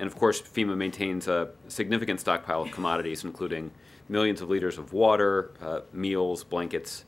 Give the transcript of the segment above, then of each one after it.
and of course, FEMA maintains a significant stockpile of commodities, including millions of liters of water, uh, meals, blankets,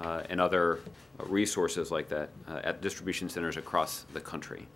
uh, and other resources like that uh, at distribution centers across the country.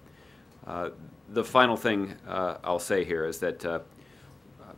Uh, the final thing uh, I'll say here is that, uh,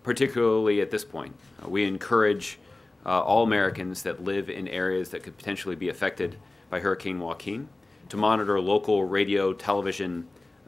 particularly at this point, we encourage all Americans that live in areas that could potentially be affected by Hurricane Joaquin to monitor local radio, television,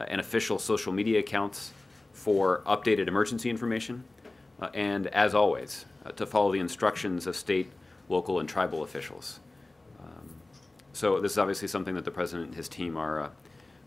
and official social media accounts for updated emergency information, uh, and as always, uh, to follow the instructions of state, local, and tribal officials. Um, so this is obviously something that the President and his team are uh,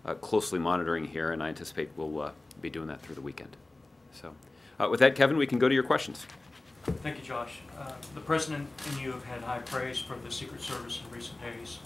uh closely monitoring here, and I anticipate we'll uh, be doing that through the weekend. So uh, with that, Kevin, we can go to your questions. Thank you, Josh. the President and you have had high praise for the Secret Service in recent days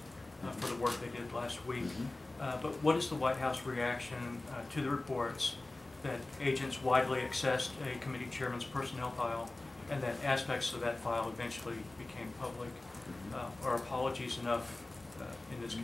for the work they did last week. Mm -hmm. but what is the White House reaction to the reports that agents widely accessed a committee chairman's personnel file and that aspects of that file eventually became public. Uh, are apologies enough uh, in this case?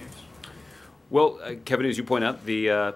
Well, uh, Kevin, as you point out, the, uh,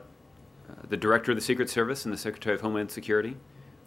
the director of the Secret Service and the Secretary of Homeland Security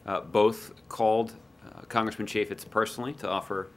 uh, both called uh, Congressman Chaffetz personally to offer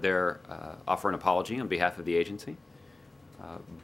their offer an apology on behalf of the agency.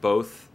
both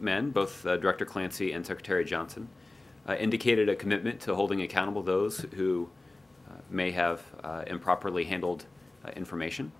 men, both Director Clancy and Secretary Johnson, uh, Uh, indicated a commitment to holding accountable those who uh, may have uh, improperly handled uh, information.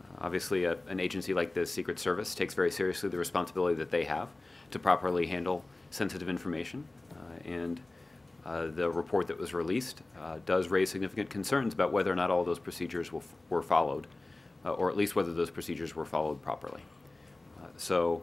Uh, obviously, a, an agency like the Secret Service takes very seriously the responsibility that they have to properly handle sensitive information. and the report that was released does raise significant concerns about whether or not all those procedures were followed, or at least whether those procedures were followed properly. so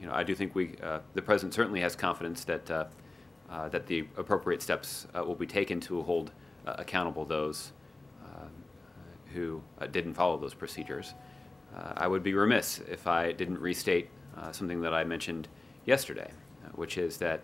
you know, I do think we, uh, the president certainly has confidence that uh, uh, that the appropriate steps uh, will be taken to hold uh, accountable those who uh, didn't follow those procedures. I would be remiss if I didn't restate something that I mentioned yesterday, which is that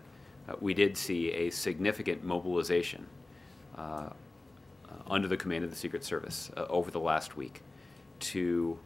we did see a significant mobilization under the command of the Secret Service over the last week to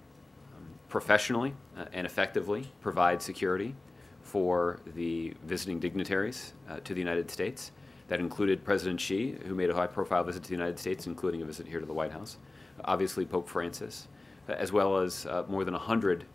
professionally uh, and effectively provide security for the visiting dignitaries uh, to the United States. That included President Xi, who made a high profile visit to the United States, including a visit here to the White House, obviously Pope Francis, uh, as well as uh, more than 100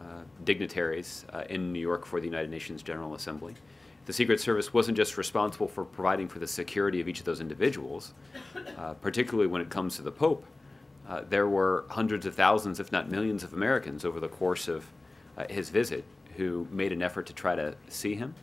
uh, dignitaries uh, in New York for the United Nations General Assembly. The Secret Service wasn't just responsible for providing for the security of each of those individuals, particularly when it comes to the Pope, uh, there were hundreds of thousands, if not millions, of Americans over the course of uh, his visit who made an effort to try to see him.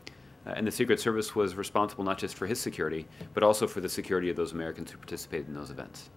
Uh, and the Secret Service was responsible not just for his security, but also for the security of those Americans who participated in those events.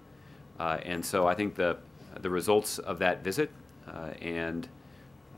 Uh, and so I think the, the results of that visit uh, and,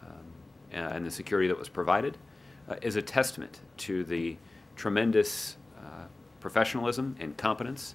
um, and the security that was provided is a testament to the tremendous professionalism and competence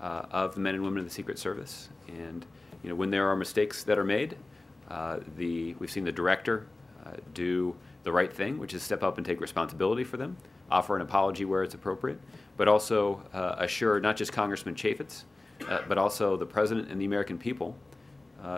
uh, of the men and women of the Secret Service. And you know, when there are mistakes that are made, uh, the we've seen the director uh, do the right thing, which is step up and take responsibility for them, offer an apology where it's appropriate, but also uh, assure not just Congressman Chaffetz, uh, but also the president and the American people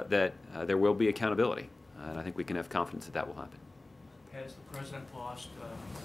that there will be accountability. and I think we can have confidence that that will happen. Has the president lost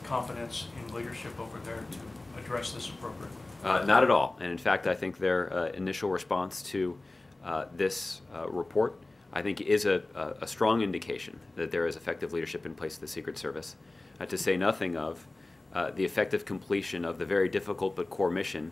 confidence in leadership over there to address this appropriately? Uh, not at all. And in fact, I think their uh, initial response to uh, this uh, report, I think, is a, a, strong indication that there is effective leadership in place at the Secret Service. Uh, to say nothing of uh, the effective completion of the very difficult but core mission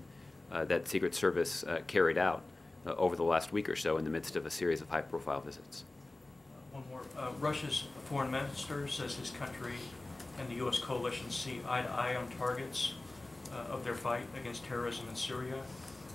that Secret Service carried out over the last week or so in the midst of a series of high-profile visits. One more. Russia's foreign minister says his country and the U.S. coalition see eye to eye on targets of their fight against terrorism in Syria.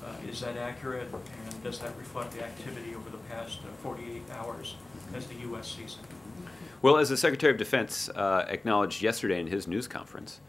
Uh, is that accurate, and does that reflect the activity over the past uh, 48 hours as the U.S. sees it? Well, as the Secretary of Defense uh, acknowledged yesterday in his news conference,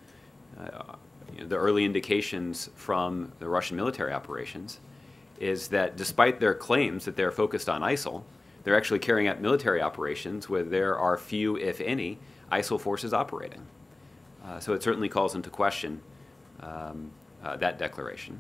uh, you know, the early indications from the Russian military operations is that despite their claims that they're focused on ISIL, they're actually carrying out military operations where there are few, if any, ISIL forces operating. Uh, so it certainly calls into question um, uh, that declaration.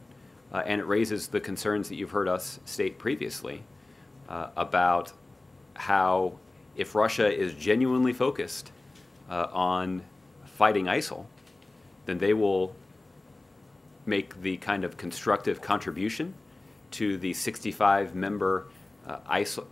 Uh, and it raises the concerns that you've heard us state previously uh, about how, if Russia is genuinely focused uh, on fighting ISIL, then they will make the kind of constructive contribution to the 65 member uh,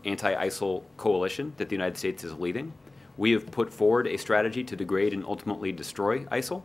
anti ISIL coalition that the United States is leading. We have put forward a strategy to degrade and ultimately destroy ISIL,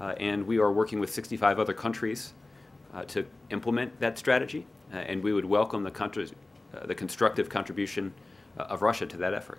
and we are working with 65 other countries uh, to implement that strategy, uh, and we would welcome the, uh, the constructive contribution uh, of Russia to that effort.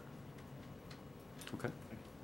Okay.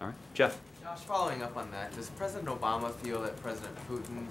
All right. Jeff. Josh, following up on that, does President Obama feel that President Putin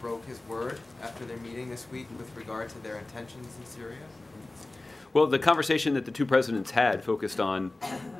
broke his word after their meeting this week with regard to their intentions in Syria? Well, the conversation that the two presidents had focused on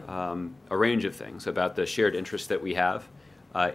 um, a range of things about the shared interests that we have uh,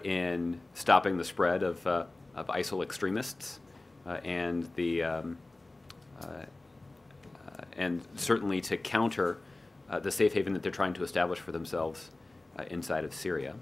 in stopping the spread of, uh, of ISIL extremists uh, and the um, uh, uh, and certainly to counter uh, the safe haven that they're trying to establish for themselves inside of Syria.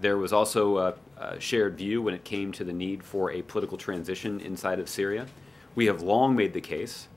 there was also a, a shared view when it came to the need for a political transition inside of Syria. We have long made the case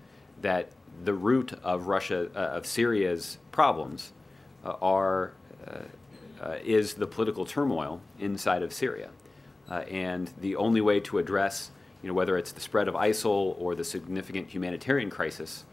that the root of Russia, uh, of Syria's problems, uh, are uh, is the political turmoil inside of Syria, uh, and the only way to address, you know, whether it's the spread of ISIL or the significant humanitarian crisis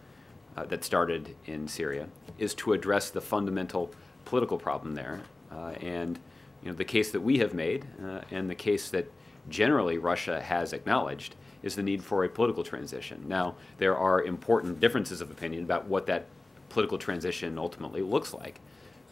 uh, that started in Syria, is to address the fundamental political problem there, uh, and you know, the case that we have made, and the case that generally Russia has acknowledged is the need for a political transition. Now, there are important differences of opinion about what that political transition ultimately looks like.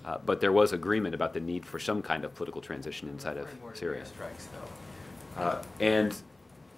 Uh, but there was agreement about the need for some kind of political transition inside of Syria. Strikes, uh, and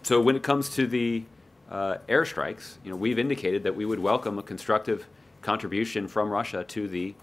so when it comes to the uh, airstrikes, you know, we've indicated that we would welcome a constructive contribution from Russia to the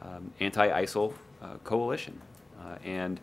um, anti-ISIL uh, coalition, uh, and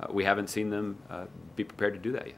uh, we haven't seen them be prepared to do that yet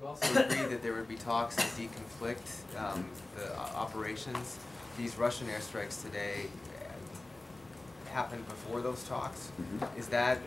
you also agree that there would be talks to deconflict um, the operations? These Russian airstrikes today happened before those talks. Mm-hmm. Is that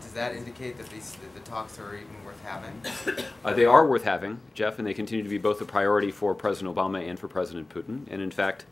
does that indicate that these that the talks are even worth having? Uh, they are worth having, Jeff, and they continue to be both a priority for President Obama and for President Putin. And in fact,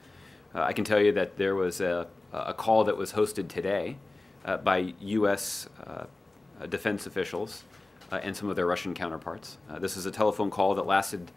uh, I can tell you that there was a, a call that was hosted today uh, by U.S. Uh, defense officials uh, and some of their Russian counterparts. Uh, this is a telephone call that lasted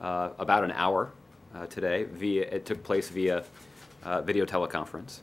uh, about an hour uh, today. Via it took place via uh, video teleconference.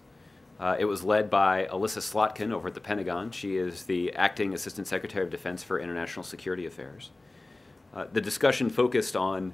Uh, it was led by Elissa Slotkin over at the Pentagon. She is the acting Assistant Secretary of Defense for International Security Affairs. the discussion focused on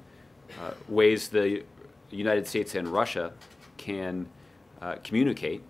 ways the United States and Russia can communicate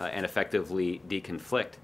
and effectively deconflict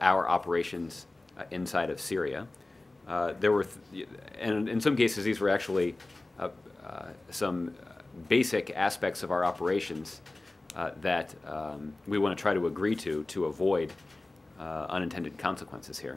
our operations inside of Syria. Uh, there were, th- and in some cases, these were actually uh, uh, some basic aspects of our operations uh, that um, we want to try to agree to to avoid uh, unintended consequences here.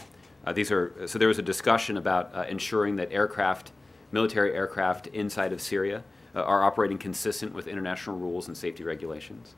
these are so there was a discussion about ensuring that aircraft, military aircraft inside of Syria, are operating consistent with international rules and safety regulations.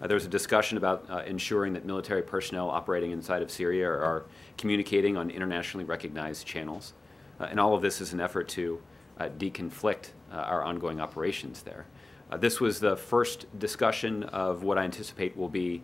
Uh, there was a discussion about uh, ensuring that military personnel operating inside of Syria are, are communicating on internationally recognized channels. Uh, and all of this is an effort to uh, deconflict uh, our ongoing operations there. Uh, this was the first discussion of what I anticipate will be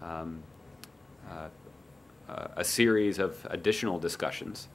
um, a series of additional discussions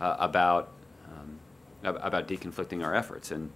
about, um, about deconflicting our efforts. And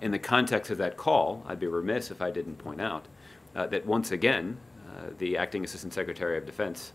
in the context of that call, I'd be remiss if I didn't point out uh, that once again, uh, the acting Assistant Secretary of Defense,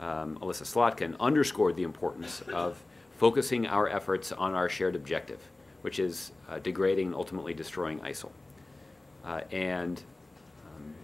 um, Elissa Slotkin, underscored the importance of focusing our efforts on our shared objective, which is uh, degrading and ultimately destroying ISIL. Uh, and, um,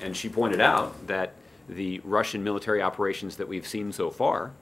and she pointed out that the Russian military operations that we've seen so far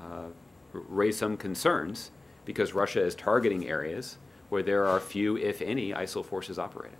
uh, raise some concerns because Russia is targeting areas where there are few, if any, ISIL forces operating.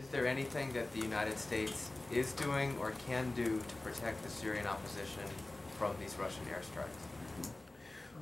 Is there anything that the United States is doing or can do to protect the Syrian opposition from these Russian airstrikes?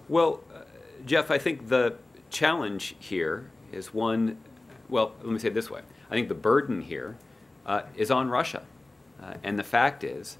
Well, uh, Jeff, I think the challenge here is one, well, let me say it this way. I think the burden here uh, is on Russia. Uh, and the fact is,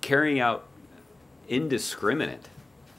carrying out indiscriminate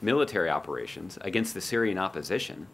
military operations against the Syrian opposition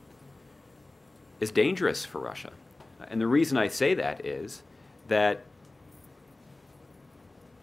is dangerous for Russia. And the reason I say that is that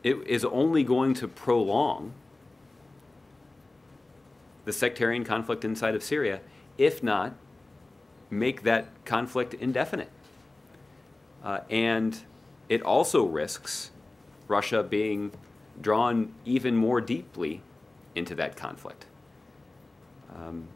it is only going to prolong the sectarian conflict inside of Syria, if not make that conflict indefinite. Uh, and it also risks Russia being drawn even more deeply into that conflict. Um,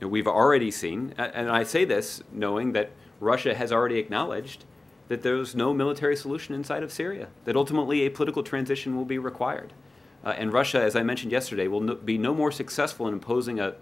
we've already seen, and I say this knowing that Russia has already acknowledged that there's no military solution inside of Syria, that ultimately a political transition will be required. Uh, and Russia, as I mentioned yesterday, will no, be no more successful in imposing a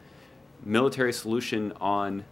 military solution on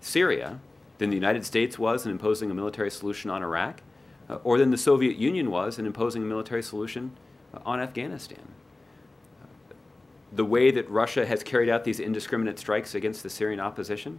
Syria than the United States was in imposing a military solution on Iraq, uh, or than the Soviet Union was in imposing a military solution uh, on Afghanistan. The way that Russia has carried out these indiscriminate strikes against the Syrian opposition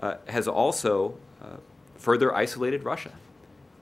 uh, has also uh, further isolated Russia.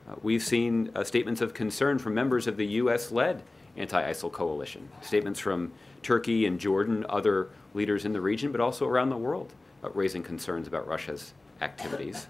Uh, we've seen uh, statements of concern from members of the U.S. led anti ISIL coalition, statements from Turkey and Jordan, other leaders in the region, but also around the world, raising concerns about Russia's activities.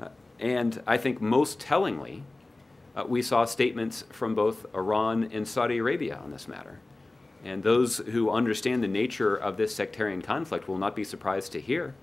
Uh, and I think most tellingly, uh, we saw statements from both Iran and Saudi Arabia on this matter. And those who understand the nature of this sectarian conflict will not be surprised to hear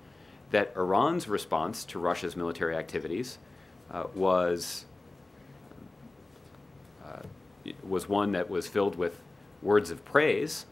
that Iran's response to Russia's military activities uh, was uh, was one that was filled with words of praise,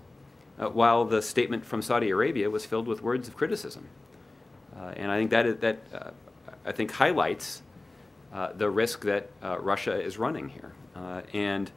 uh, while the statement from Saudi Arabia was filled with words of criticism. Uh, and I think that that uh, I think highlights uh, the risk that Russia is running here. and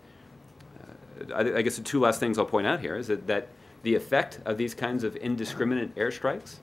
I, I, guess the two last things I'll point out here is that, that the effect of these kinds of indiscriminate airstrikes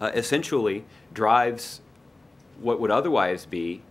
essentially drives what would otherwise be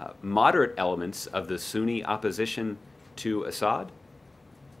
uh, moderate elements of the Sunni opposition to Assad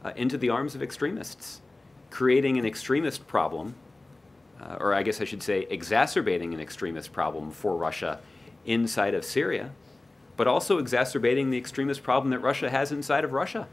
uh, into the arms of extremists, creating an extremist problem, uh, or I guess I should say, exacerbating an extremist problem for Russia inside of Syria, but also exacerbating the extremist problem that Russia has inside of Russia.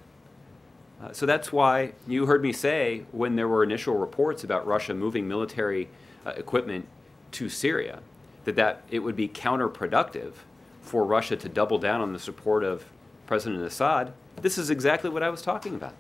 Uh, so that's why you heard me say when there were initial reports about Russia moving military uh, equipment to Syria, that, that it would be counterproductive for Russia to double down on the support of President Assad. This is exactly what I was talking about.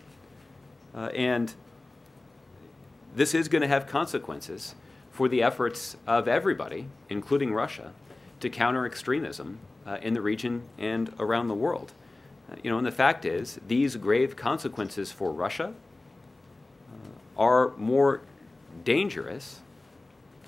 Uh, and this is going to have consequences for the efforts of everybody, including Russia, to counter extremism uh, in the region and around the world. Uh, you know, and the fact is, these grave consequences for Russia uh, are more dangerous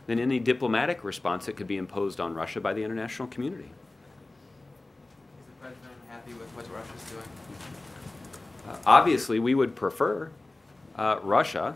than any diplomatic response that could be imposed on Russia by the international community. Is the president happy with what Russia's doing? Uh, obviously, we would prefer uh, Russia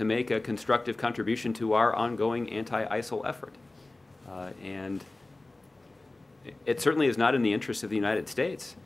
to make a constructive contribution to our ongoing anti-ISIL effort. Uh, and it certainly is not in the interest of the United States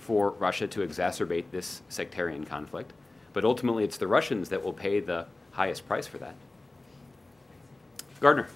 for Russia to exacerbate this sectarian conflict, but ultimately it's the Russians that will pay the highest price for that. Gardner.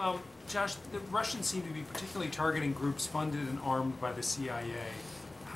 Um, Josh, the Russians seem to be particularly targeting groups funded and armed by the CIA.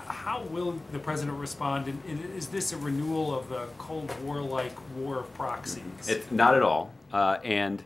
How will the president respond? And, is this a renewal of the Cold War-like war of proxies? It's not at all. Uh, and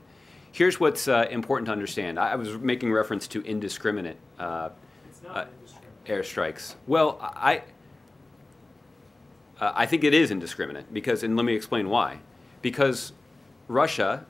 here's what's uh, important to understand. I was making reference to indiscriminate, uh, uh indiscriminate. airstrikes. Well, I uh, I think it is indiscriminate because, and let me explain why. Because Russia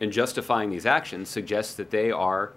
in justifying these actions suggests that they are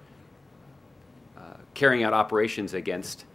uh, carrying out operations against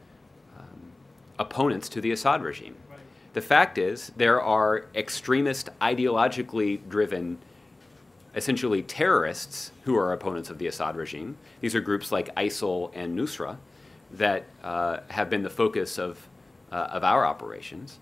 opponents to the Assad regime. The fact is, there are extremist, ideologically driven, essentially terrorists who are opponents of the Assad regime. These are groups like ISIL and Nusra that uh, have been the focus of, uh, of our operations.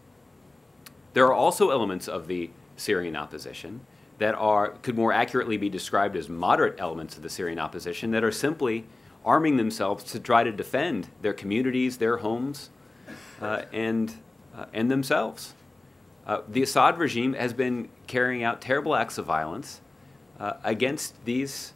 There are also elements of the Syrian opposition that are, could more accurately be described as moderate elements of the Syrian opposition that are simply arming themselves to try to defend their communities, their homes, uh, and, uh, and themselves. Uh, the Assad regime has been carrying out terrible acts of violence uh, against these,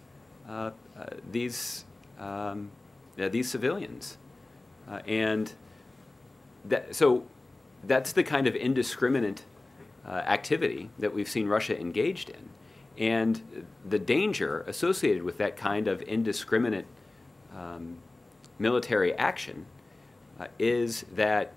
uh, these, um, these civilians. and that, so that's the kind of indiscriminate activity that we've seen Russia engaged in. And the danger associated with that kind of indiscriminate um, military action uh, is that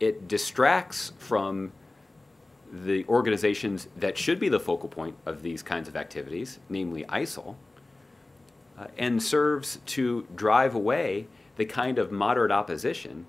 it distracts from the organizations that should be the focal point of these kinds of activities, namely ISIL, uh, and serves to drive away the kind of moderate opposition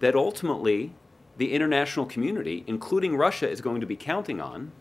that ultimately the international community, including Russia, is going to be counting on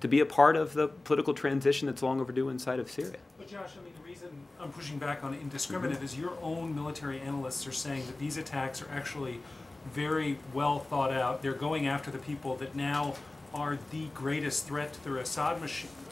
to be a part of the political transition that's long overdue inside of Syria. I'm pushing back on indiscriminate is your own military analysts are saying that these attacks are actually very well thought out. They're going after the people that now are the greatest threat to the Assad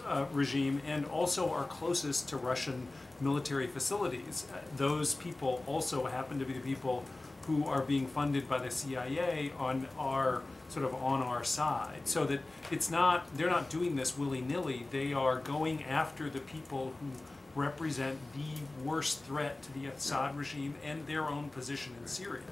uh, regime and also are closest to Russian military facilities. Uh, those people also happen to be the people who are being funded by the CIA on our sort of on our side. So that it's not they're not doing this willy-nilly. They are going after the people who represent the worst threat to the Assad regime and their own position in Syria.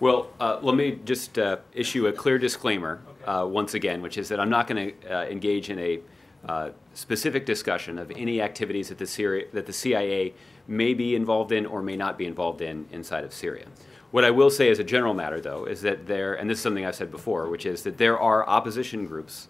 Well, uh, let me just uh, issue a clear disclaimer uh, once again, which is that I'm not going to uh, engage in a uh, specific discussion of any activities that the, Syria, that the CIA may be involved in or may not be involved in inside of Syria. What I will say as a general matter, though, is that there, and this is something I've said before, which is that there are opposition groups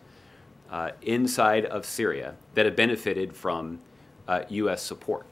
uh, inside of Syria that have benefited from U.S. support.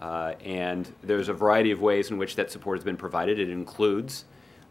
and there's a variety of ways in which that support has been provided. It includes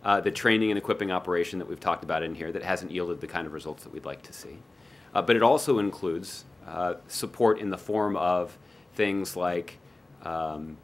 uh, the training and equipping operation that we've talked about in here that hasn't yielded the kind of results that we'd like to see. Uh, but it also includes uh, support in the form of things like um,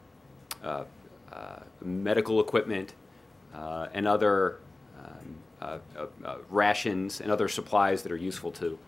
uh, uh, medical equipment uh, and other um, rations and other supplies that are useful to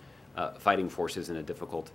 fighting forces in a difficult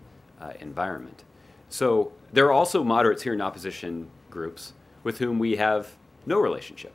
environment. So there are also moderates here in opposition groups with whom we have no relationship.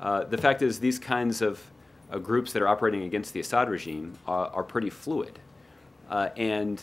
Uh, the fact is, these kinds of uh, groups that are operating against the Assad regime are, are pretty fluid. Uh, and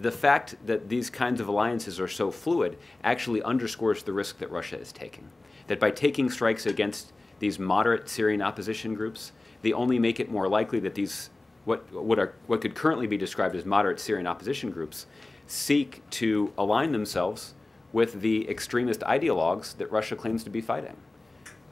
the fact that these kinds of alliances are so fluid actually underscores the risk that Russia is taking. That by taking strikes against these moderate Syrian opposition groups, they only make it more likely that these, what, what, are, what could currently be described as moderate Syrian opposition groups, seek to align themselves with the extremist ideologues that Russia claims to be fighting.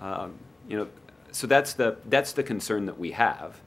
Um, you know, so that's the that's the concern that we have,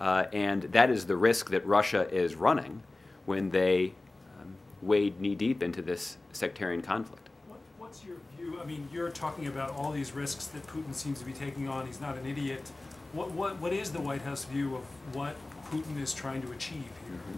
uh, and that is the risk that Russia is running when they um, wade knee deep into this sectarian conflict. What, what's your view? I mean, you're talking about all these risks that Putin seems to be taking on. He's not an idiot. What what what is the White House view of what Putin is trying to achieve here? Mm-hmm.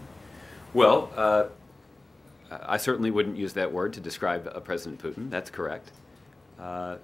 Well. Uh, I certainly wouldn't use that word to describe uh, President Putin. That's correct. Uh,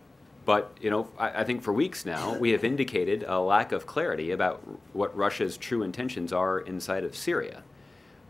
but you know, I, I, think for weeks now we have indicated a lack of clarity about what Russia's true intentions are inside of Syria,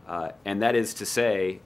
uh, and that is to say,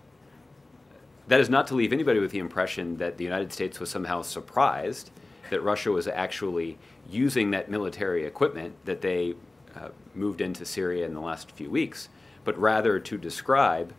that is not to leave anybody with the impression that the United States was somehow surprised that Russia was actually using that military equipment that they uh, moved into Syria in the last few weeks, but rather to describe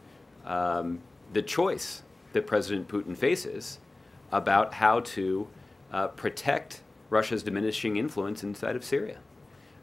um, the choice that President Putin faces about how to uh, protect Russia's diminishing influence inside of Syria.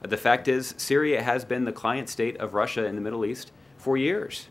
Uh, the fact is, Syria has been the client state of Russia in the Middle East for years.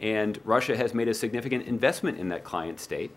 And Russia has made a significant investment in that client state.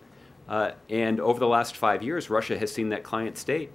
Uh, and over the last five years, Russia has seen that client state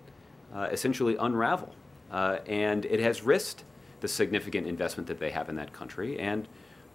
uh, essentially unravel. Uh, and it has risked the significant investment that they have in that country. And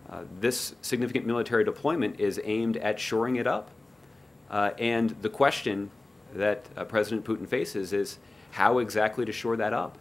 uh, this significant military deployment is aimed at shoring it up. and the question that uh, President Putin faces is how exactly to shore that up.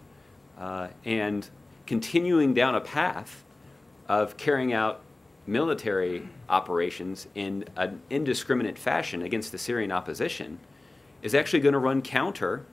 Uh, and continuing down a path of carrying out military operations in an indiscriminate fashion against the Syrian opposition is actually going to run counter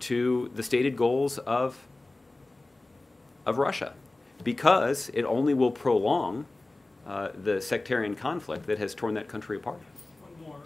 to the stated goals of, of Russia because it only will prolong uh, the sectarian conflict that has torn that country apart. One more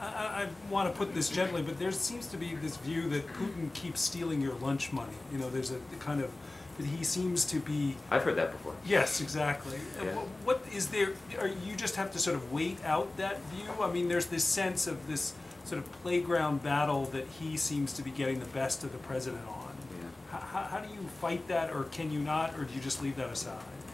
i, I want to put this gently, but there seems to be this view that Putin keeps stealing your lunch money. You know, there's a kind of that he seems to be. I've heard that before. Yes, exactly. Yeah. What is there? Are you just have to sort of wait out that view? I mean, there's this sense of this sort of playground battle that he seems to be getting the best of the president on. Yeah. How, how do you fight that, or can you not, or do you just leave that aside?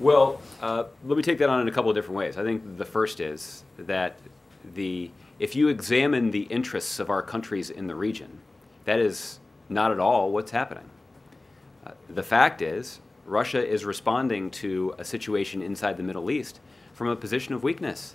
Well, uh, let me take that on in a couple of different ways. I think the first is that the if you examine the interests of our countries in the region, that is not at all what's happening. Uh, the fact is, Russia is responding to a situation inside the Middle East from a position of weakness.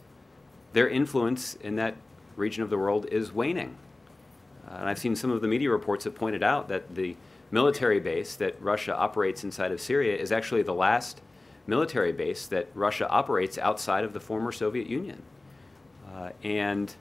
Their influence in that region of the world is waning. Uh, and I've seen some of the media reports have pointed out that the military base that Russia operates inside of Syria is actually the last military base that Russia operates outside of the former Soviet Union. Uh, and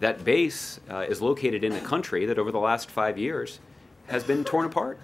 that base uh, is located in a country that over the last five years has been torn apart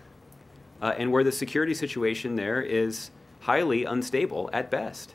uh, and where the security situation there is highly unstable at best.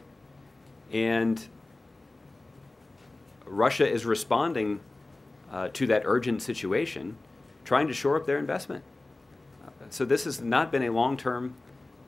And Russia is responding uh, to that urgent situation, trying to shore up their investment. Uh, so this has not been a long-term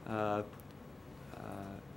uh,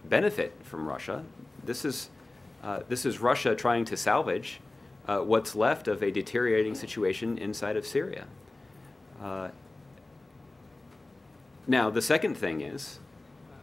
benefit from Russia. This is uh, this is Russia trying to salvage uh, what's left of a deteriorating situation inside of Syria. now, the second thing is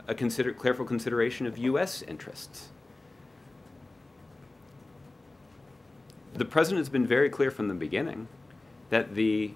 a consider careful consideration of U.S. interests. the president has been very clear from the beginning that the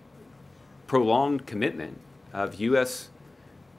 prolonged commitment of U.S.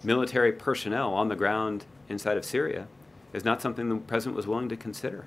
military personnel on the ground inside of Syria is not something the president was willing to consider.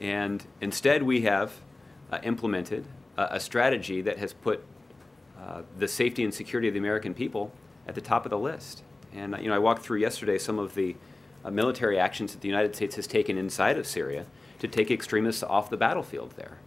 And instead, we have uh, implemented a, strategy that has put uh, the safety and security of the American people at the top of the list. And uh, you know, I walked through yesterday some of the uh, military actions that the United States has taken inside of Syria to take extremists off the battlefield there.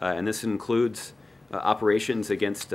Uh, and this includes operations against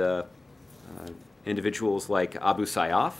individuals like Abu Sayyaf,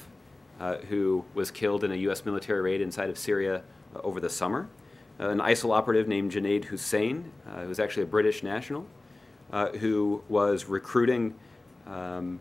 uh, who was killed in a U.S. military raid inside of Syria over the summer. an ISIL operative named Junaid Hussain, who was actually a British national, who was recruiting um,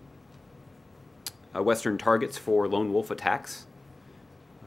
Western targets for lone wolf attacks.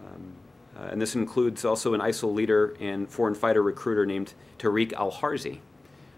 Um, uh, and this includes also an ISIL leader and foreign fighter recruiter named Tariq al Harzi.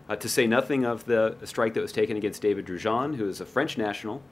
Uh, to say nothing of the strike that was taken against David Drugeon, who is a French national,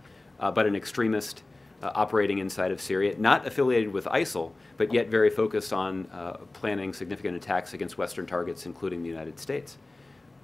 uh, but an extremist uh, operating inside of Syria, not affiliated with ISIL, but yet very focused on uh, planning significant attacks against Western targets, including the United States.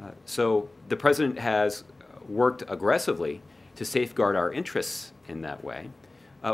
Uh, so the president has worked aggressively to safeguard our interests in that way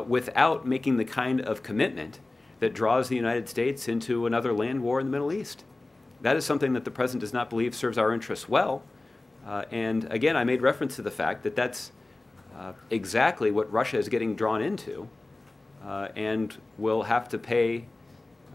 without making the kind of commitment that draws the United States into another land war in the Middle East. That is something that the president does not believe serves our interests well. Uh, and again, I made reference to the fact that that's uh, exactly what Russia is getting drawn into uh, and will have to pay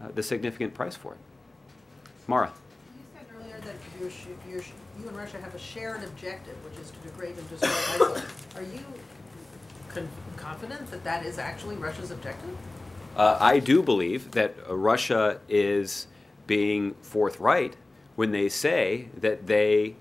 uh, the significant price for it. Mara. You said earlier that you're, you're, you and Russia have a shared objective, which is to degrade and destroy ISIL. Are you confident that that is actually Russia's objective? Uh, I do believe that Russia is being forthright when they say that they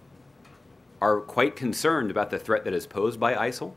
are quite concerned about the threat that is posed by ISIL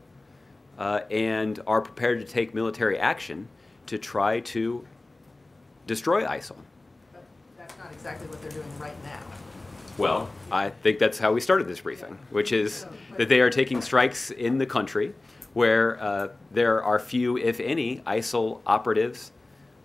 uh, and are prepared to take military action to try to destroy ISIL. But that's not exactly what they're doing right now. Well, I think that's how we started this briefing, which is that they are taking strikes in the country where uh, there are few, if any, ISIL operatives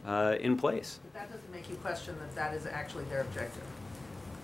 uh, in place. But that doesn't make you question that that is actually their objective,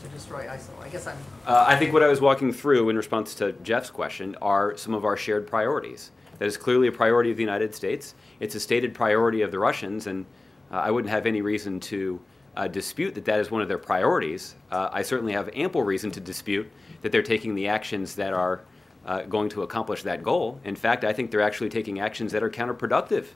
to destroy ISIL. I guess I'm. Uh, I think what I was walking through in response to Jeff's question are some of our shared priorities. That is clearly a priority of the United States. It's a stated priority of the Russians, and uh, I wouldn't have any reason to uh, dispute that that is one of their priorities. Uh, I certainly have ample reason to dispute that they're taking the actions that are uh, going to accomplish that goal. In fact, I think they're actually taking actions that are counterproductive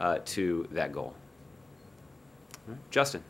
uh, to that goal. Right. Justin.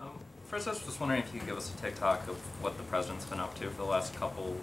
Um, first, I was just wondering if you could give us a tick-tock of what the president's been up to for the last couple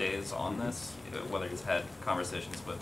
days on this, whether he's had conversations with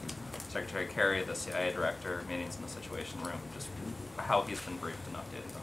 Secretary Kerry, the CIA director, meetings in the Situation Room, just how he's been briefed and updated on.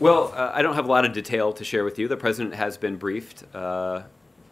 Well, uh, I don't have a lot of detail to share with you. The president has been briefed uh,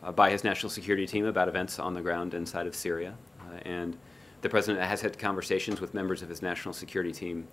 uh, by his national security team about events on the ground inside of Syria. Uh, and the president has had conversations with members of his national security team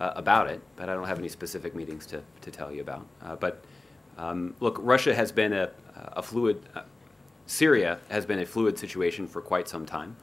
uh, about it, but I don't have any specific meetings to, to tell you about. Uh, but um, look, Russia has been a, a fluid, Syria has been a fluid situation for quite some time.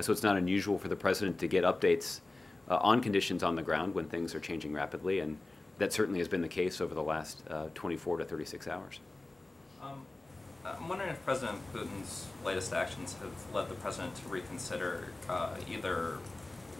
so it's not unusual for the president to get updates on conditions on the ground when things are changing rapidly. And that certainly has been the case over the last 24 to 36 hours. I'm wondering if President Putin's latest actions have led the president to reconsider uh, either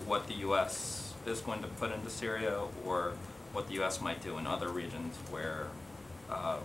what the U.S. is going to put into Syria or what the U.S. might do in other regions where uh,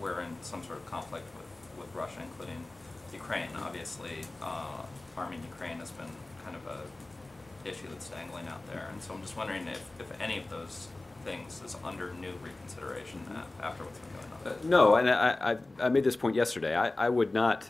we're in some sort of conflict with, with Russia, including Ukraine. Obviously, uh, arming Ukraine has been kind of a issue that's dangling out there, and so I'm just wondering if, if any of those things is under new reconsideration after what's been going on. Uh, No, and I, I, I made this point yesterday. I, I would not,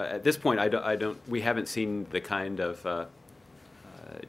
uh, at this point, I don't, I don't, we haven't seen the kind of uh, uh,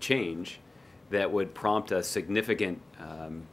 change that would prompt a significant, um,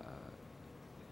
uh,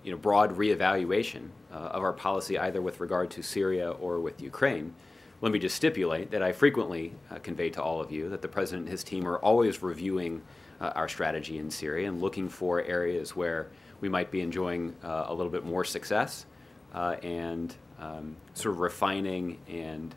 you know, broad reevaluation uh, of our policy either with regard to Syria or with Ukraine. Let me just stipulate that I frequently uh, convey to all of you that the president and his team are always reviewing uh, our strategy in Syria and looking for areas where we might be enjoying uh, a little bit more success uh, and um, sort of refining and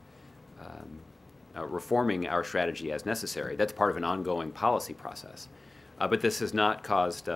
um, uh, reforming our strategy as necessary. That's part of an ongoing policy process. Uh, but this has not caused,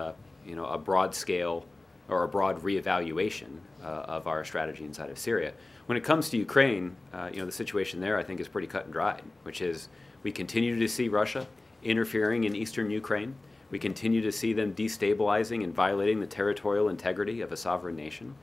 you know, a broad scale or a broad reevaluation uh, of our strategy inside of Syria. When it comes to Ukraine, uh, you know, the situation there I think is pretty cut and dried, which is we continue to see Russia interfering in eastern Ukraine. We continue to see them destabilizing and violating the territorial integrity of a sovereign nation.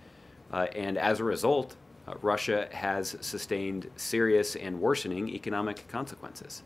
Uh, and as a result, uh, Russia has sustained serious and worsening economic consequences.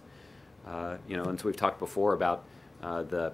Uh, you know, and so we've talked before about uh, the,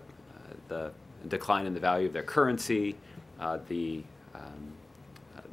the decline in the value of their currency, uh, the, um,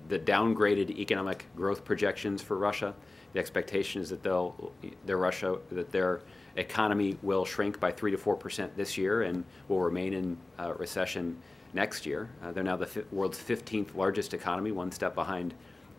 the downgraded economic growth projections for Russia. The expectation is that they'll, their Russia, that their economy will shrink by three to four percent this year and will remain in uh, recession next year. Uh, they're now the world's 15th largest economy, one step behind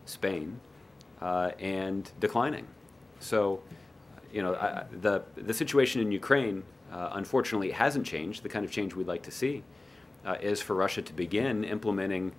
Spain, uh, and declining. So, you know, I- the the situation in Ukraine, uh, unfortunately, hasn't changed. The kind of change we'd like to see uh, is for Russia to begin implementing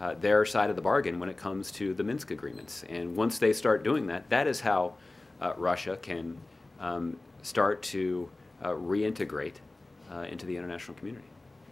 uh, their side of the bargain when it comes to the Minsk agreements. And once they start doing that, that is how uh, Russia can um, start to uh, reintegrate uh, into the international community.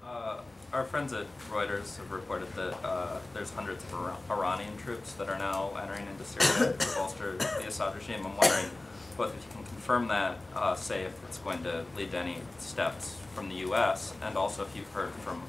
Uh, our friends at Reuters have reported that there's hundreds of Ira- Iranian troops that are now entering into Syria to bolster the Assad regime. I'm wondering both if you can confirm that, say if it's going to lead to any steps from the U.S., and also if you've heard from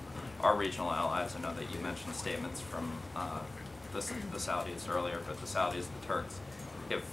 our regional allies. I know that you mentioned statements from uh, the, the Saudis earlier, but the Saudis, the Turks, if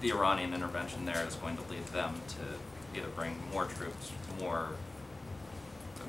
the Iranian intervention there is going to lead them to either bring more troops, more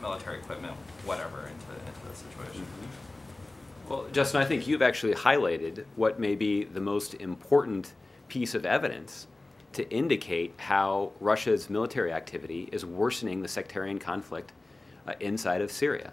military equipment, whatever, into, into the situation. Well, Justin, I think you've actually highlighted what may be the most important piece of evidence to indicate how Russia's military activity is worsening the sectarian conflict uh, inside of Syria.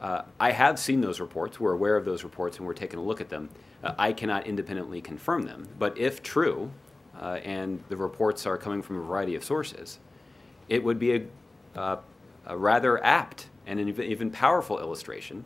Uh, I have seen those reports. We're aware of those reports and we're taking a look at them. Uh, I cannot independently confirm them, but if true, uh, and the reports are coming from a variety of sources, it would be a, uh, a rather apt and an even- powerful illustration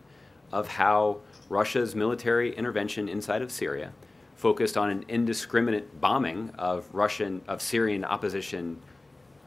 of how Russia's military intervention inside of Syria, focused on an indiscriminate bombing of Russian of Syrian opposition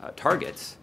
uh, targets,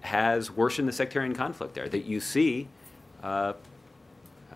has worsened the sectarian conflict there. That you see, uh,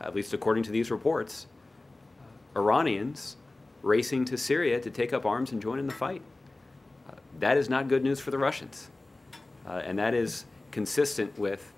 at least according to these reports, Iranians racing to Syria to take up arms and join in the fight. Uh, that is not good news for the Russians. Uh, and that is consistent with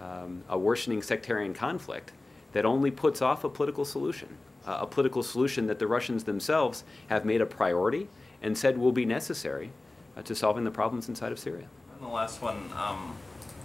um, a worsening sectarian conflict that only puts off a political solution, uh, a political solution that the Russians themselves have made a priority and said will be necessary uh, to solving the problems inside of Syria. And the last one, um,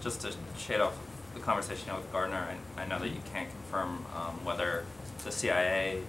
just to shade off the conversation with Gardner, I, I know that you can't confirm um, whether the CIA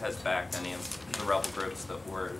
has backed any of the rebel groups that were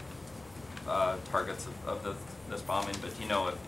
uh, targets of, of the, this bombing, but do you know if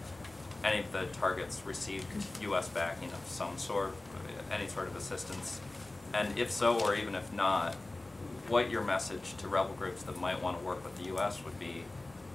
any of the targets received U.S. backing of some sort, any sort of assistance? And if so, or even if not, what your message to rebel groups that might want to work with the U.S. would be,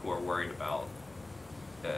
who are worried about uh,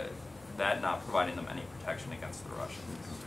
that not providing them any protection against the Russians.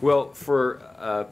Well, for uh,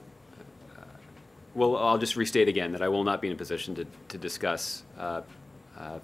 well, I'll just restate again that I will not be in a position to, to discuss uh, uh,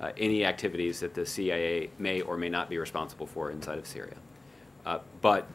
uh, any activities that the CIA may or may not be responsible for inside of Syria. Uh, but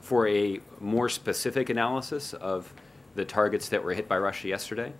for a more specific analysis of the targets that were hit by Russia yesterday,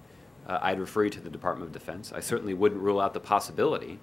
uh, I'd refer you to the Department of Defense. I certainly wouldn't rule out the possibility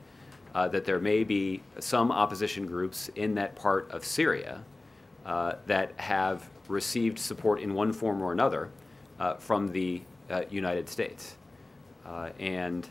that there may be some opposition groups in that part of Syria uh, that have received support in one form or another uh, from the uh, United States. Uh, and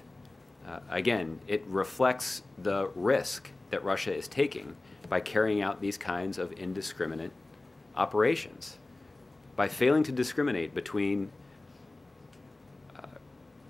again, it reflects the risk that Russia is taking by carrying out these kinds of indiscriminate operations. By failing to discriminate between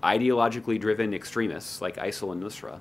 ideologically driven extremists like ISIL and Nusra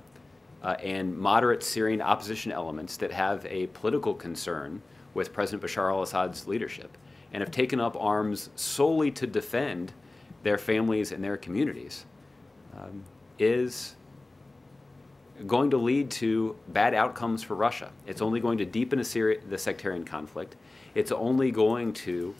uh, and moderate Syrian opposition elements that have a political concern with President Bashar al Assad's leadership and have taken up arms solely to defend their families and their communities, um, is going to lead to bad outcomes for Russia. It's only going to deepen the sectarian conflict. It's only going to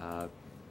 uh,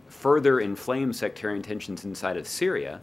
further inflame sectarian tensions inside of Syria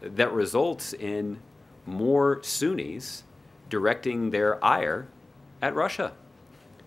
that results in more Sunnis directing their ire at Russia,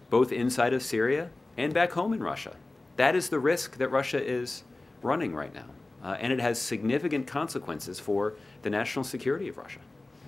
both inside of Syria and back home in Russia. That is the risk that Russia is running right now. Uh, and it has significant consequences for the national security of Russia.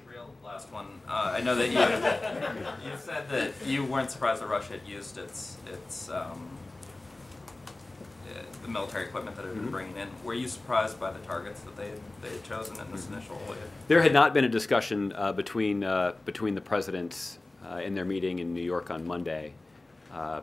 Real last one. Uh, I know that you you said that you weren't surprised that Russia had used its its um, uh, the military equipment that it had been Mhm. bringing in. Were you surprised by the targets that they had, they had chosen in this Mhm. initial wave? There had not been a discussion uh, between, uh, between the presidents uh, in their meeting in New York on Monday uh,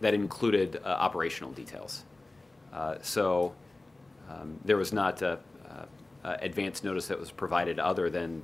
that included uh, operational details. Uh, so um, there was not a, uh, uh, advance notice that was provided other than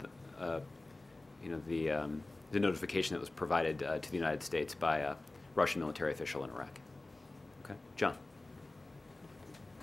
you know, the, um, the notification that was provided to the United States by a Russian military official in Iraq. Okay, John.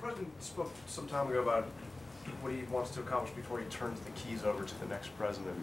President spoke some time ago about what he wants to accomplish before he turns the keys over to the next president.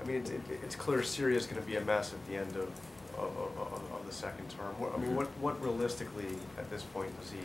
I mean, it's, it, it's clear Syria is going to be a mess at the end of, of, of, of the second term. What, I mean, what, what realistically at this point does he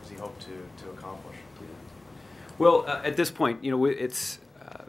does he hope to, to accomplish? Well, uh, at this point, you know, it's uh,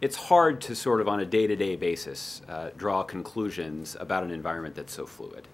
it's hard to sort of on a day-to-day basis uh, draw conclusions about an environment that's so fluid.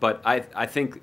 But I, I think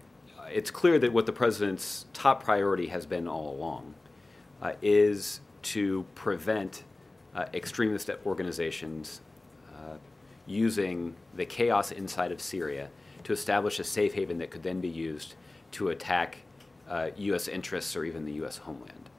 it's clear that what the president's top priority has been all along uh, is to prevent uh, extremist organizations using the chaos inside of Syria to establish a safe haven that could then be used to attack uh, U.S. interests or even the U.S. homeland.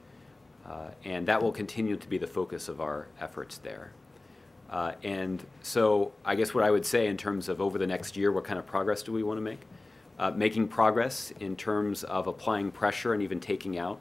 Uh, and that will continue to be the focus of our efforts there. Uh, and so, I guess what I would say in terms of over the next year, what kind of progress do we want to make? Uh, making progress in terms of applying pressure and even taking out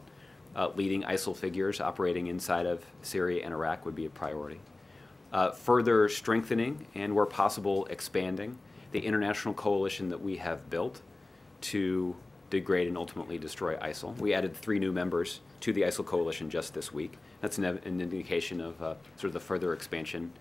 uh, leading ISIL figures operating inside of Syria and Iraq would be a priority. Uh, further strengthening and, where possible, expanding the international coalition that we have built to degrade and ultimately destroy ISIL. We added three new members to the ISIL coalition just this week. That's an, an indication of uh, sort of the further expansion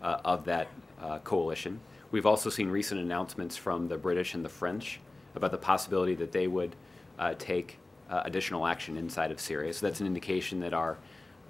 uh, of that uh, coalition. We've also seen recent announcements from the British and the French about the possibility that they would uh, take uh, additional action inside of Syria. So that's an indication that our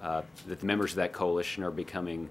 that the members of that coalition are becoming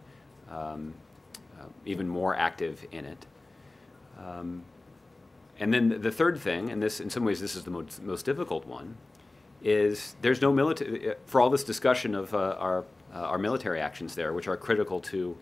um, even more active in it. Um, and then the third thing, and this in some ways this is the most, most difficult one, is there's no military for all this discussion of uh, our uh, our military actions there, which are critical to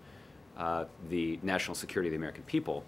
uh, the national security of the American people.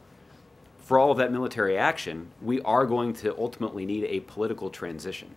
For all of that military action, we are going to ultimately need a political transition.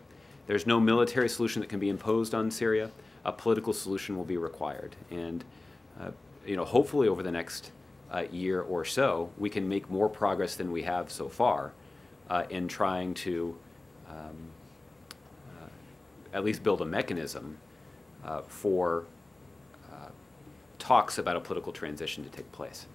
There's no military solution that can be imposed on Syria. A political solution will be required, and uh, you know, hopefully over the next uh, year or so, we can make more progress than we have so far uh, in trying to um, uh, at least build a mechanism uh, for uh, talks about a political transition to take place.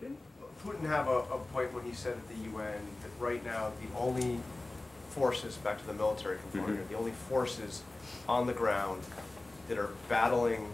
Didn't Putin have a, a point when he said at the UN that right now the only forces, back to the military component, Mhm. the only forces on the ground that are battling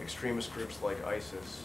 extremist groups like ISIS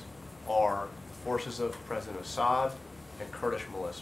are forces of President Assad and Kurdish militias.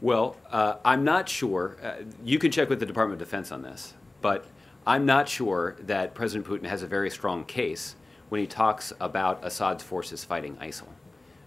Well, uh, I'm not sure. Uh, you can check with the Department of Defense on this, but I'm not sure that President Putin has a very strong case when he talks about Assad's forces fighting ISIL.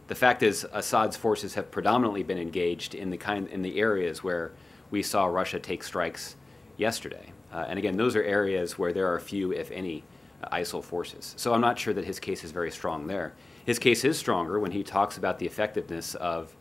The fact is, Assad's forces have predominantly been engaged in the kind in the areas where we saw Russia take strikes yesterday. Uh, and again, those are areas where there are few, if any, ISIL forces. So I'm not sure that his case is very strong there. His case is stronger when he talks about the effectiveness of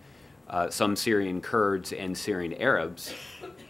uh, some Syrian Kurds and Syrian Arabs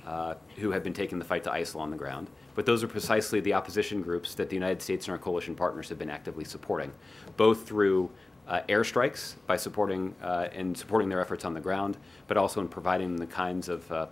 uh, who have been taking the fight to ISIL on the ground. But those are precisely the opposition groups that the United States and our coalition partners have been actively supporting, both through uh, airstrikes by supporting uh, and supporting their efforts on the ground, but also in providing the kinds of uh,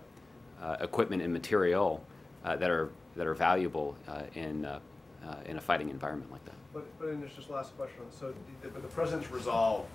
uh, equipment and material that are that are valuable in uh, in a fighting environment like that. But, but then there's just last question. So, the, but the president's resolve,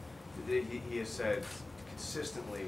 he, he has said consistently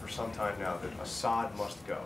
for some time now that Assad must go.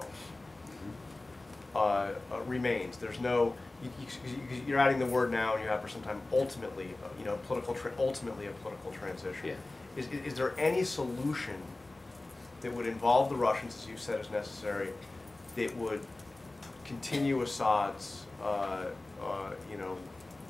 Uh, uh, remains. There's no. You, you, you're adding the word now, and you have for some time. Ultimately, uh, you know, political. Ultimately, a political transition. Yeah. Is, is, is there any solution that would involve the Russians, as you said, is necessary, that would continue Assad's, uh, uh, you know,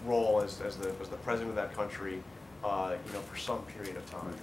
role as, as the as the president of that country, uh, you know, for some period of time?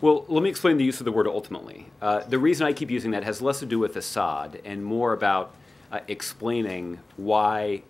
Well, let me explain the use of the word ultimately. Uh, the reason I keep using that has less to do with Assad and more about uh, explaining why,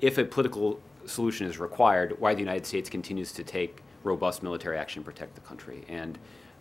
if a political solution is required, why the United States continues to take robust military action to protect the country. And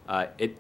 uh, it,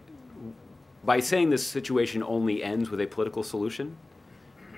by saying this situation only ends with a political solution,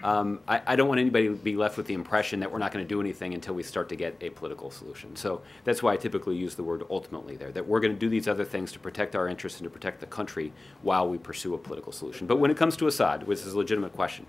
um, I, I don't want anybody to be left with the impression that we're not going to do anything until we start to get a political solution. So that's why I typically use the word ultimately there, that we're going to do these other things to protect our interests and to protect the country while we pursue a political solution. But when it comes to Assad, which is a legitimate question,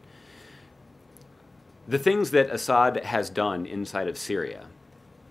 the things that Assad has done inside of Syria,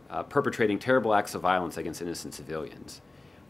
uh, perpetrating terrible acts of violence against innocent civilians,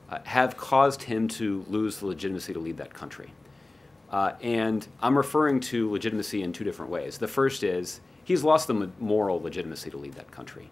uh, have caused him to lose the legitimacy to lead that country. Uh, and I'm referring to legitimacy in two different ways. The first is he's lost the moral legitimacy to lead that country.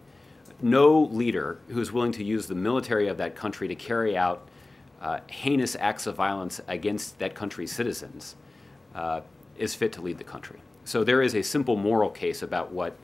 No leader who's willing to use the military of that country to carry out uh, heinous acts of violence against that country's citizens uh, is fit to lead the country. So there is a simple moral case about what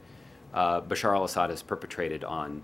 uh, Bashar al Assad has perpetrated on,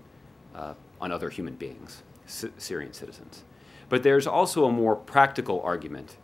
uh, on other human beings, Syrian citizens. But there's also a more practical argument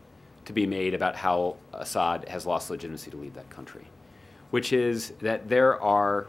to be made about how Assad has lost legitimacy to lead that country, which is that there are,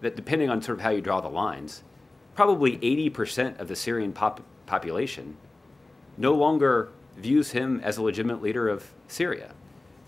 that depending on sort of how you draw the lines, probably 80% of the Syrian pop- population no longer views him as a legitimate leader of Syria.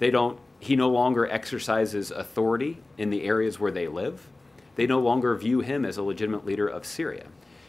They don't, he no longer exercises authority in the areas where they live. They no longer view him as a legitimate leader of Syria.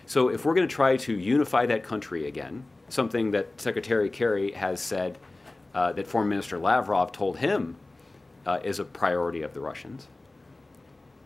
So if we're going to try to unify that country again, something that Secretary Kerry has said uh, that Foreign Minister Lavrov told him uh, is a priority of the Russians.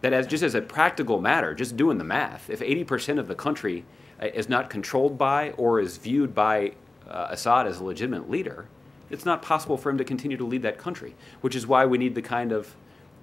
That as just as a practical matter, just doing the math, if 80% of the country uh, is not controlled by or is viewed by uh, Assad as a legitimate leader, it's not possible for him to continue to lead that country, which is why we need the kind of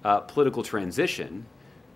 uh, political transition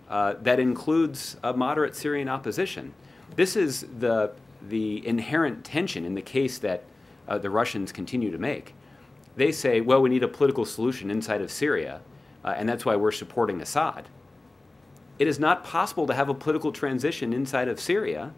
uh, that includes a moderate Syrian opposition. This is the, the inherent tension in the case that the Russians continue to make they say, well, we need a political solution inside of Syria, uh, and that's why we're supporting Assad. It is not possible to have a political transition inside of Syria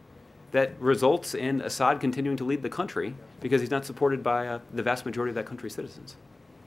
that results in Assad continuing to lead the country because he's not supported by uh, the vast majority of that country's citizens.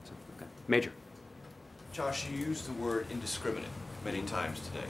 So, okay. Major. Josh, you used the word indiscriminate many times today.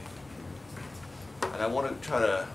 And I want to try to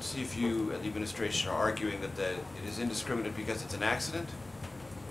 see if you and the administration are arguing that, that it is indiscriminate because it's an accident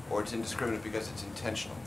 or it's indiscriminate because it's intentional.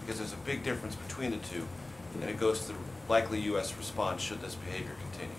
Because there's a big difference between the two, and it goes to the likely U.S. response should this behavior continue.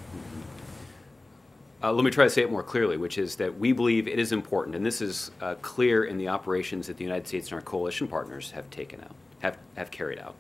Uh, let me try to say it more clearly, which is that we believe it is important, and this is uh, clear in the operations that the United States and our coalition partners have taken out, have, have carried out.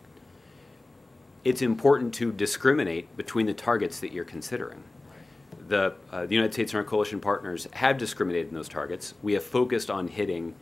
It's important to discriminate between the targets that you're considering. The, uh, the United States and our coalition partners have discriminated in those targets. We have focused on hitting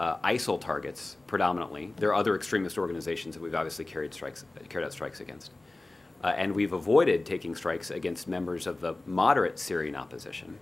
uh, ISIL targets predominantly. There are other extremist organizations that we've obviously carried strikes, carried out strikes against, uh, and we've avoided taking strikes against members of the moderate Syrian opposition.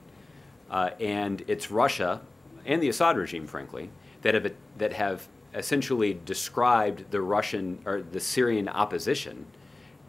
Uh, and it's Russia and the Assad regime, frankly, that have that have essentially described the Russian or the Syrian opposition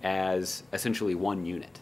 as essentially one unit,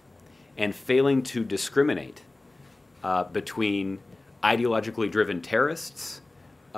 and failing to discriminate uh, between ideologically driven terrorists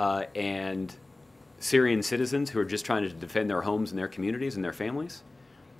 uh, and Syrian citizens who are just trying to defend their homes and their communities and their families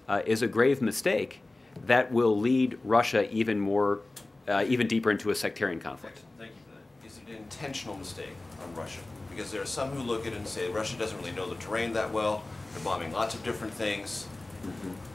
uh, is a grave mistake that will lead Russia even more, uh, even deeper into a sectarian conflict. Thank you for that. Is it an intentional mistake on Russia? because there are some who look at it and say Russia doesn't really know the terrain that well, they're bombing lots of different things,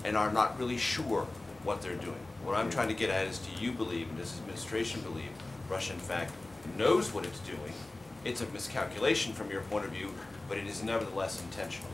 and are not really sure what they're doing. What I'm trying to get at is, do you believe, and does this administration believe, Russia in fact knows what it's doing? It's a miscalculation from your point of view, but it is nevertheless intentional.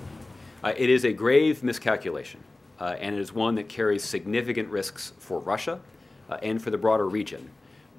Uh, it is a grave miscalculation, uh, and it is one that carries significant risks for Russia uh, and for the broader region.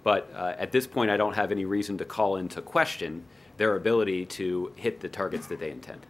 But uh, at this point, I don't have any reason to call into question their ability to hit the targets that they intend.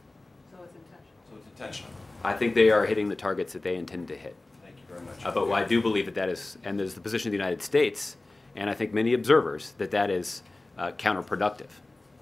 So it's intentional. So it's intentional. I think they are hitting the targets that they intend to hit. Thank you very much. Uh, but I do believe that that is, and there's the position of the United States, and I think many observers, that that is uh, counterproductive.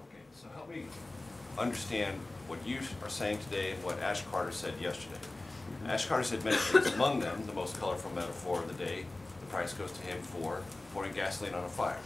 Okay, so help me understand what you are saying today and what Ash Carter said yesterday. Ash Carter said many things, among them, the most colorful metaphor of the day, the price goes to him for pouring gasoline on a fire.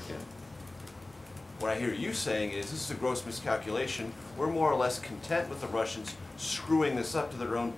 What I hear you saying is this is a gross miscalculation. We're more or less content with the Russians screwing this up to their own,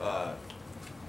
uh,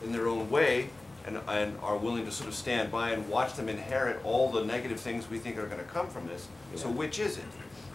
in their own way, and, and are willing to sort of stand by and watch them inherit all the negative things we think are going to come from this. So which is it?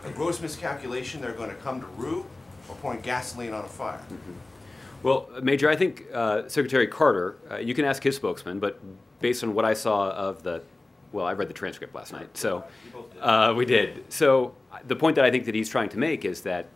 A gross miscalculation they're going to come to rue, or pouring gasoline on a fire? Well, Major, I think uh, Secretary Carter, uh, you can ask his spokesman, but based on what I saw of the, well, I read the transcript last night, so You both did. uh, we did. So the point that I think that he's trying to make is that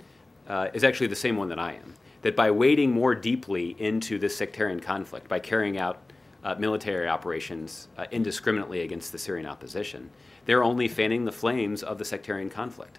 uh, is actually the same one that I am. That by wading more deeply into this sectarian conflict, by carrying out uh, military operations uh, indiscriminately against the Syrian opposition, they're only fanning the flames of the sectarian conflict.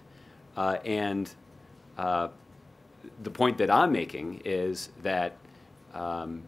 Uh, and uh, the point that I'm making is that um,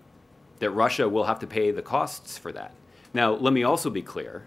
that Russia will have to pay the costs for that. Now, let me also be clear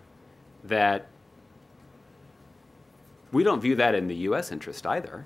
that we don't view that in the U.S. interest either,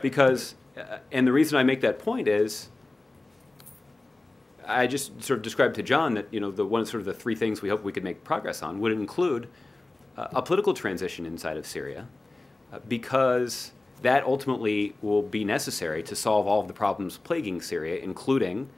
because, uh, and the reason I make that point is, I just sort of described to John that you know the one sort of the three things we hope we could make progress on would include uh, a political transition inside of Syria, because that ultimately will be necessary to solve all of the problems plaguing Syria, including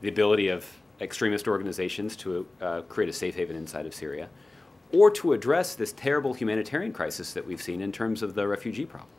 the ability of extremist organizations to uh, create a safe haven inside of Syria, or to address this terrible humanitarian crisis that we've seen in terms of the refugee problem.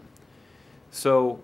So,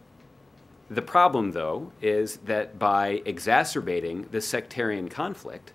the problem, though, is that by exacerbating the sectarian conflict,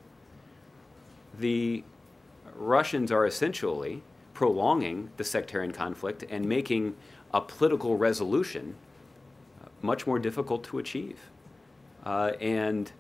the Russians are essentially prolonging the sectarian conflict and making a political resolution uh, much more difficult to achieve. Uh, and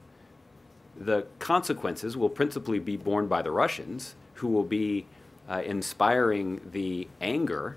the consequences will principally be borne by the Russians, who will be uh, inspiring the anger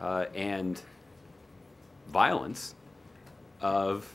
uh, and violence of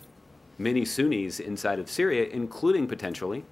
many Sunnis inside of Syria, including potentially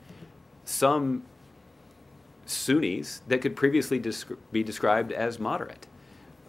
some Sunnis that could previously descri- be described as moderate.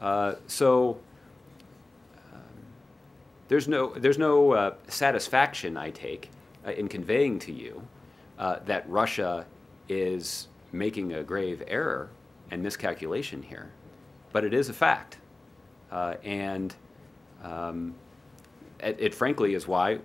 Uh, so um, there's no there's no uh, satisfaction I take uh, in conveying to you uh, that Russia is making a grave error and miscalculation here, but it is a fact, uh, and um, it, it frankly is why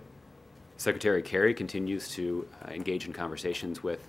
Secretary Kerry continues to uh, engage in conversations with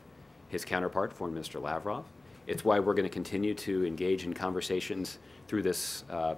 his counterpart, Foreign Minister Lavrov. It's why we're going to continue to engage in conversations through this uh,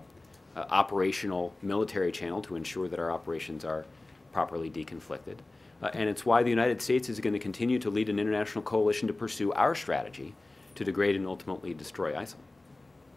uh, operational military channel to ensure that our operations are properly deconflicted. Uh, and it's why the United States is going to continue to lead an international coalition to pursue our strategy to degrade and ultimately destroy ISIL.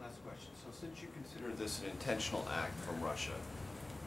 Last question. So since you consider this an intentional act from Russia,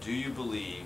do you believe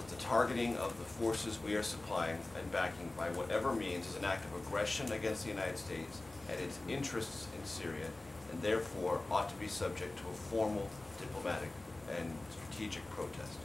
that the targeting of the forces we are supplying and backing by whatever means is an act of aggression against the United States and its interests in Syria, and therefore ought to be subject to a formal diplomatic and strategic protest?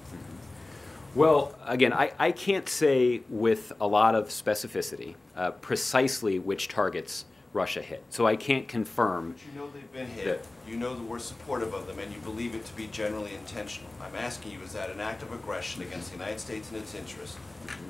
Well, again, I, I can't say with a lot of specificity uh, precisely which targets Russia hit. So I can't confirm. But you know they've been hit, That- you know that we're supportive of them, and you believe it to be generally intentional. I'm asking you, is that an act of aggression against the United States and its interests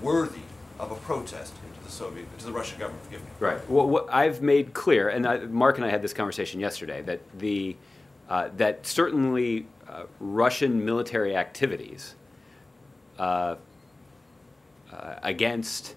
worthy of a protest into the Soviet, into the Russian government, forgive me? Right. Well, what I've made clear, and I, Mark and I had this conversation yesterday, that the uh, that certainly uh, Russian military activities uh, uh, against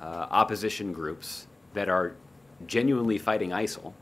uh, opposition groups that are genuinely fighting ISIL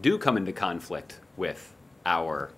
do come into conflict with our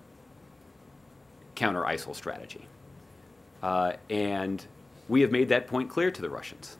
counter ISIL strategy. Uh, and we have made that point clear to the Russians.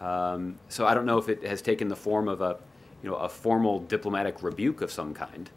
Um, so I don't know if it has taken the form of a, you know, a formal diplomatic rebuke of some kind,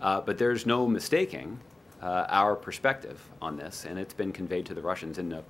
uh, but there's no mistaking uh, our perspective on this, and it's been conveyed to the Russians in a,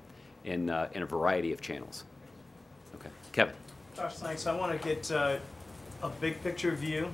in, uh, in a variety of channels. Okay, Kevin. Josh, thanks. I want to get uh, a big picture view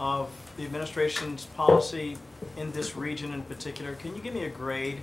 of the administration's policy in this region in particular. Can you give me a grade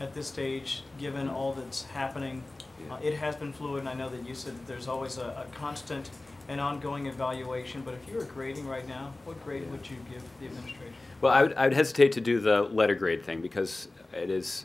at this stage, given all that's happening? Uh, It has been fluid, and I know that you said that there's always a a constant and ongoing evaluation, but if you were grading right now, what grade would you give the administration? Well, I would, I would hesitate to do the letter grade thing because it is,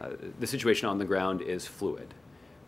uh, the situation on the ground is fluid.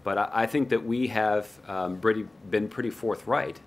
But I, I think that we have um, pretty, been pretty forthright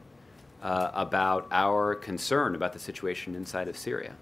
uh, about our concern about the situation inside of Syria.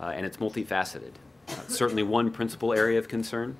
Uh, and it's multifaceted. Uh, certainly, one principal area of concern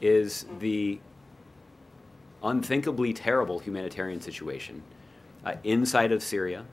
is the unthinkably terrible humanitarian situation uh, inside of Syria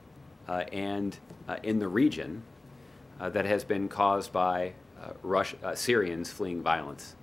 uh, and in the region that has been caused by uh, Syrians fleeing violence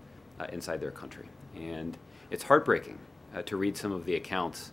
inside their country. And it's heartbreaking uh, to read some of the accounts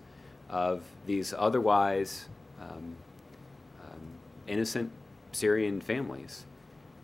of these otherwise um, um, innocent Syrian families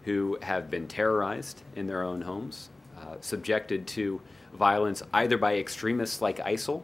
who have been terrorized in their own homes, uh, subjected to violence either by extremists like ISIL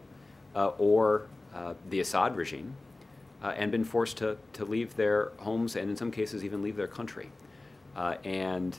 uh, or uh, the Assad regime, uh, and been forced to, to leave their homes and in some cases even leave their country. Uh, and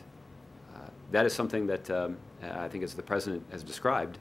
that is something that um, I think, as the president has described,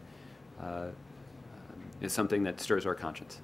is something that stirs our conscience.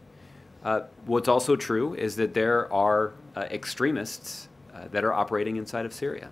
Uh, what's also true is that there are uh, extremists uh, that are operating inside of Syria.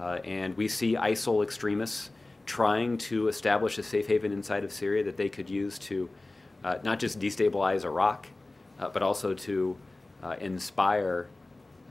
Uh, and we see ISIL extremists trying to establish a safe haven inside of Syria that they could use to uh, not just destabilize Iraq, but also to inspire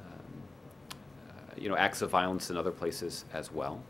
um, you know, acts of violence in other places as well.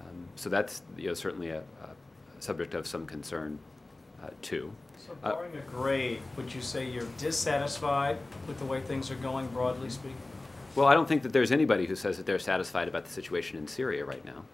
Um, so that's you know, certainly a, a subject of some concern uh, too. So Uh, barring a grade, would you say you're dissatisfied with the way things are going, broadly speaking? Well, I don't think that there's anybody who says that they're satisfied about the situation in Syria right now.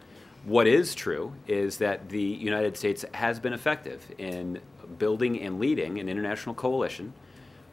What is true is that the United States has been effective in building and leading an international coalition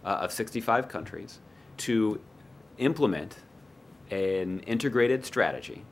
uh, of 65 countries to implement an integrated strategy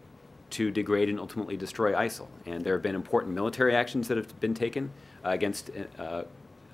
to degrade and ultimately destroy ISIL. And there have been important military actions that have been taken against uh,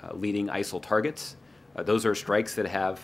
uh, leading ISIL targets. Uh, those are strikes that have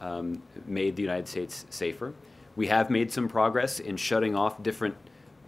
um, made the United States safer. We have made some progress in shutting off different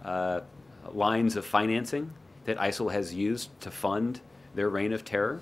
uh, lines of financing that ISIL has used to fund their reign of terror.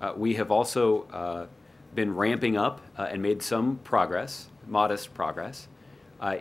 Uh, we have also uh, been ramping up and made some progress, modest progress,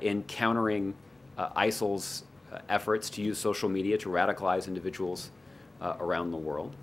in countering ISIL's efforts to use social media to radicalize individuals around the world.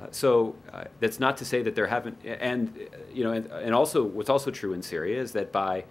Uh, so uh, that's not to say that there haven't, and you know, and, and also what's also true in Syria is that by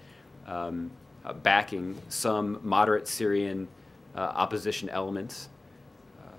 um, uh, backing some moderate Syrian uh, opposition elements, uh,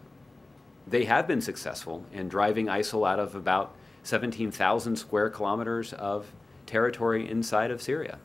they have been successful in driving ISIL out of about 17,000 square kilometers of territory inside of Syria.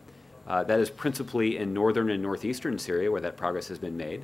That is principally in northern and northeastern Syria where that progress has been made,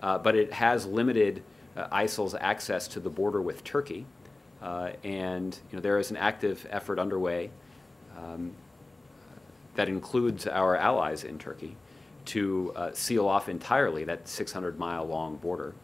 but it has limited ISIL's access to the border with Turkey. Uh, and you know, there is an active effort underway um, that includes our allies in Turkey to uh, seal off entirely that 600 mile long border.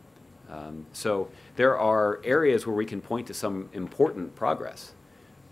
Um, so there are areas where we can point to some important progress,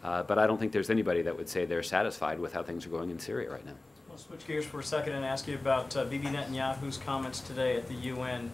uh, but I don't think there's anybody that would say they're satisfied with how things are going in Syria right now. I'll switch gears for a second and ask you about uh, Bibi Netanyahu's comments today at the UN.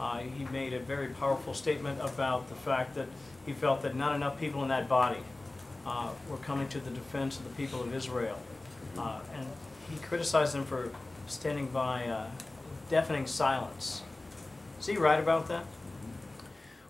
Uh, he made a very powerful statement about the fact that he felt that not enough people in that body uh, were coming to the defense of the people of Israel. Uh, and he criticized them for standing by uh, deafening silence. Is he right about that?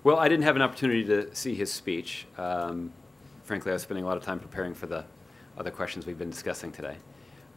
Well, I didn't have an opportunity to see his speech. Um, frankly, I was spending a lot of time preparing for the other questions we've been discussing today.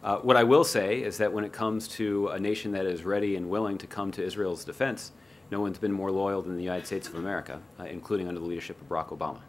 Uh, what I will say is that when it comes to a nation that is ready and willing to come to Israel's defense, no one's been more loyal than the United States of America, uh, including under the leadership of Barack Obama.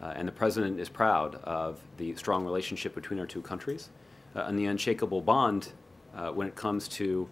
Uh, and the president is proud of the strong relationship between our two countries uh, and the unshakable bond uh, when it comes to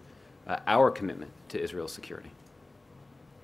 uh, our commitment to Israel's security.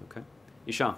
Okay? Isham.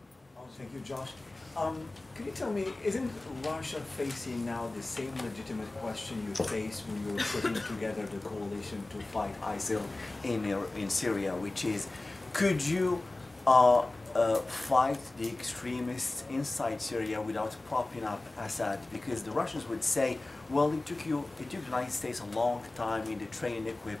Oh, thank you, Josh. Um, could you tell me, isn't Russia facing now the same legitimate question you faced when you were putting together the coalition to fight ISIL in, in Syria, which is, could you uh, uh, fight the extremists inside Syria without propping up Assad? Because the Russians would say, well, it took you, it took the United States a long time in the train and equip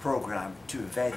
program to vet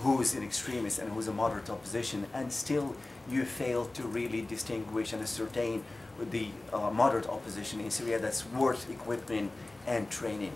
who's an extremist and who's a moderate opposition, and still you fail to really distinguish and ascertain the uh, moderate opposition in Syria that's worth equipping and training.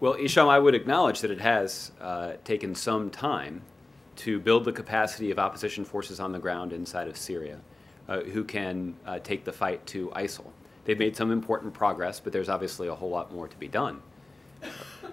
Well, Isham, I would acknowledge that it has uh, taken some time to build the capacity of opposition forces on the ground inside of Syria uh, who can uh, take the fight to ISIL. They've made some important progress, but there's obviously a whole lot more to be done.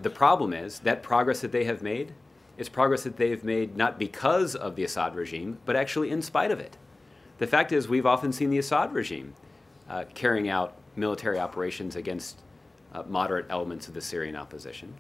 The problem is that progress that they have made is progress that they've made not because of the Assad regime, but actually in spite of it. The fact is, we've often seen the Assad regime uh, carrying out military operations against uh, moderate elements of the Syrian opposition.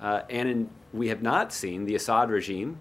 Uh, and in, we have not seen the Assad regime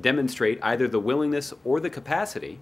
demonstrate either the willingness or the capacity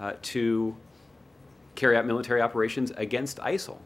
uh, to carry out military operations against ISIL.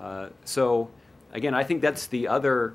Uh, so, again, I think that's the other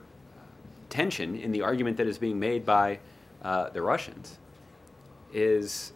tension in the argument that is being made by uh, the Russians. Is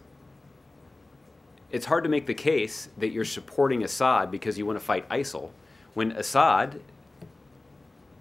it's hard to make the case that you're supporting Assad because you want to fight ISIL when Assad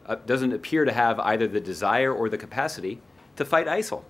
uh, doesn't appear to have either the desire or the capacity to fight ISIL.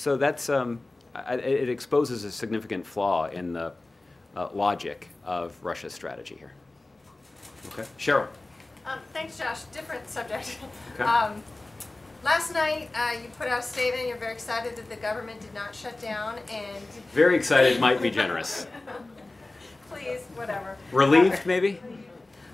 So that's um, I, it exposes a significant flaw in the uh, logic of Russia's strategy here. Okay, Cheryl. Um, thanks, Josh. Different subject. Okay. Um, last night, uh, you put out a statement. You're very excited that the government did not shut down, and Very excited might be generous. please, whatever. Relieved, maybe?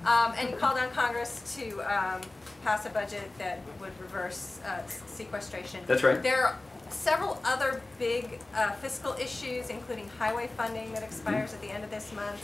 Um, and you called on Congress to um, pass a budget that would reverse uh, sequestration. That's right. There are several other big uh, fiscal issues, including highway funding that expires at the end of this month,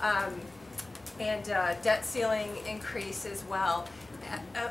um, and uh, debt ceiling increase as well,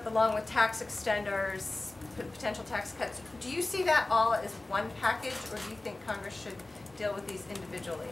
along with tax extenders, potential tax cuts. Do you see that all as one package, or do you think Congress should deal with these individually?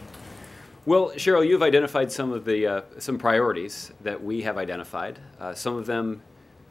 Well, Cheryl, you've identified some of the uh, some priorities that we have identified. Uh, some of them,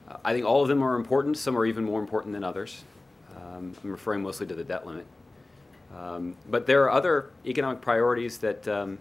uh, I think, all of them are important. Some are even more important than others. Um, I'm referring mostly to the debt limit. Um, but there are other economic priorities that um,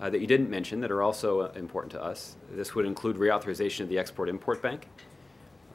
uh, that you didn't mention that are also uh, important to us. This would include reauthorization of the Export-Import Bank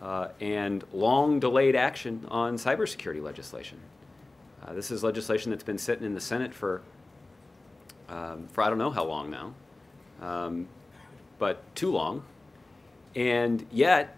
uh, and long-delayed action on cybersecurity legislation. Uh, this is legislation that's been sitting in the Senate for um, for I don't know how long now, um, but too long. And yet,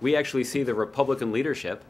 we actually see the Republican leadership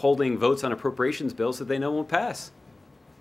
holding votes on appropriations bills that they know won't pass.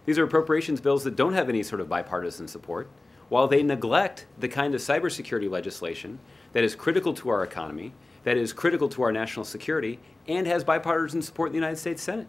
These are appropriations bills that don't have any sort of bipartisan support, while they neglect the kind of cybersecurity legislation that is critical to our economy, that is critical to our national security, and has bipartisan support in the United States Senate.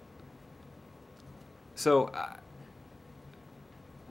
So, uh,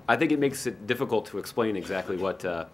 I think it makes it difficult to explain exactly what uh,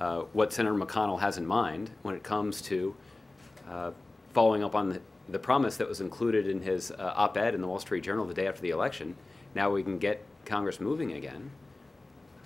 uh, what Senator McConnell has in mind when it comes to uh, following up on the, the, promise that was included in his uh, op-ed in the Wall Street Journal the day after the election. Now we can get Congress moving again.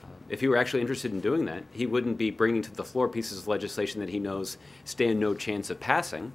Uh, if he were actually interested in doing that, he wouldn't be bringing to the floor pieces of legislation that he knows stand no chance of passing,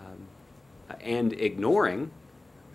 um, and ignoring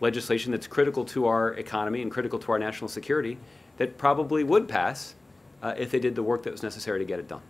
legislation that's critical to our economy and critical to our national security that probably would pass uh, if they did the work that was necessary to get it done.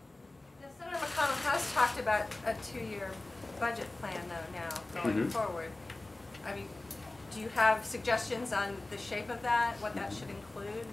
Now, Senator McConnell has talked about a two-year budget plan, though, now, going Mhm. forward. I mean, do you have suggestions on the shape of that, what that should include?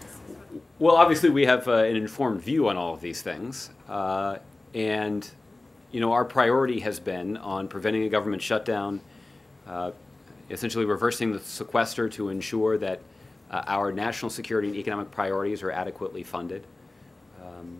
This is what- Well, obviously, we have uh, an informed view on all of these things. Uh, and, you know, our priority has been on preventing a government shutdown, uh, essentially reversing the sequester to ensure that uh, our national security and economic priorities are adequately funded. Um,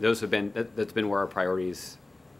those have been, that, that's been where our priorities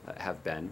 uh, have been.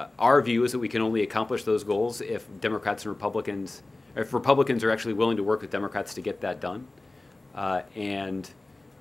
Uh, our view is that we can only accomplish those goals if Democrats and Republicans, if Republicans are actually willing to work with Democrats to get that done. Uh, and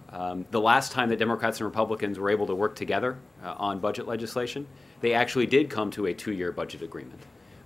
um, the last time that Democrats and Republicans were able to work together uh, on budget legislation, they actually did come to a two-year budget agreement.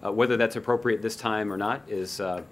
Uh, whether that's appropriate this time or not is, uh,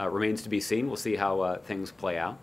uh, remains to be seen. We'll see how things play out.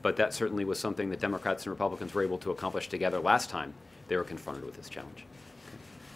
But that certainly was something that Democrats and Republicans were able to accomplish together last time they were confronted with this challenge.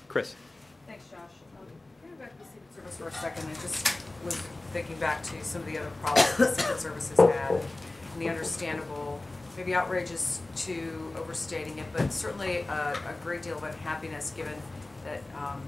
Chris. Thanks, Josh. Um, Going back to for a second, I just was thinking back to some of the other problems the Secret had, and the understandable, maybe outrageous to overstating it, but certainly a, a great deal of unhappiness given that um,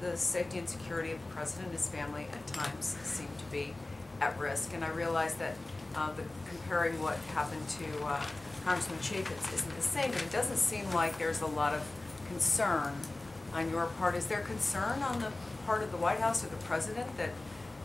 the safety and security of the president and his family at times seem to be at risk. And I realize that uh, the, comparing what happened to uh, Congressman Chaffetz isn't the same, but it doesn't seem like there's a lot of concern on your part. Is there concern on the part of the White House or the president that,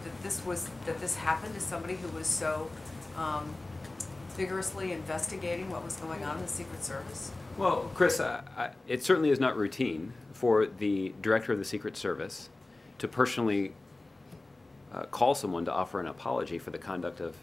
that this was, that this happened to somebody who was so um, vigorously investigating what was going on in the Secret Service? Well, Chris, I, it certainly is not routine for the director of the Secret Service to personally uh, call someone to offer an apology for the conduct of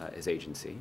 uh, his agency.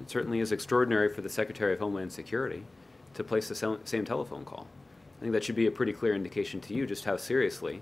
It certainly is extraordinary for the Secretary of Homeland Security to place the same- telephone call. I think that should be a pretty clear indication to you just how seriously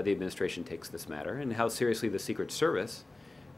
the administration takes this matter and how seriously the Secret Service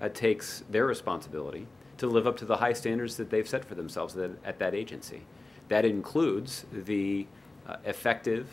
uh, takes their responsibility to live up to the high standards that they've set for themselves at, at that agency. That includes the uh, effective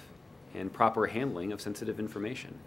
and proper handling of sensitive information.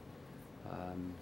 Um,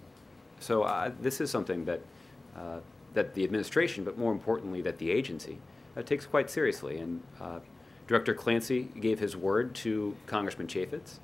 so uh, this is something that, uh, that the administration, but more importantly, that the agency uh, takes quite seriously. And uh, Director Clancy gave his word to Congressman Chaffetz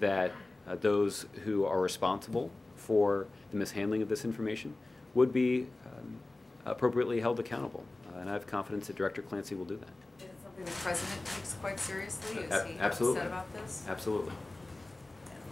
that uh, those who are responsible for the mishandling of this information would be um, appropriately held accountable. Uh, and I have confidence that Director Clancy will do that. Is it something the president takes quite seriously? Is he absolutely. upset about this? Absolutely.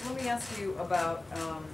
Let me ask you about um,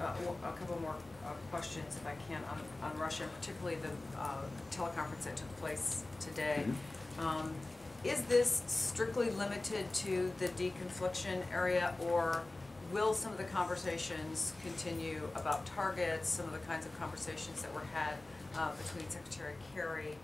uh, a couple more uh, questions, if I can, on, on Russia, and particularly the uh, teleconference that took place today. Mm-hmm. Um, Is this strictly limited to the deconfliction area, or will some of the conversations continue about targets, some of the kinds of conversations that were had uh, between Secretary Kerry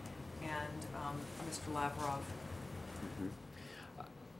and um, Mr. Lavrov?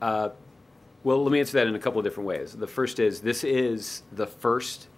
Uh, well, let me answer that in a couple of different ways. The first is this is the first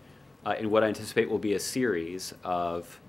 uh, in what I anticipate will be a series of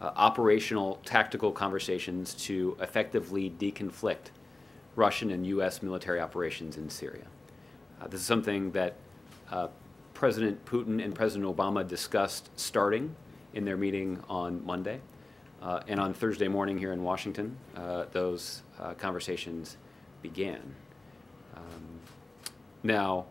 uh, operational tactical conversations to effectively deconflict Russian and U.S. military operations in Syria. Uh, this is something that uh, President Putin and President Obama discussed starting in their meeting on Monday. Uh, and on Thursday morning here in Washington, uh, those uh, conversations began. Um, now,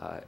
uh,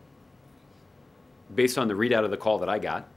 based on the readout of the call that I got,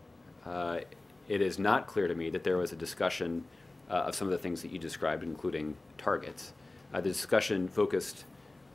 it is not clear to me that there was a discussion of some of the things that you described, including targets. Uh, the discussion focused,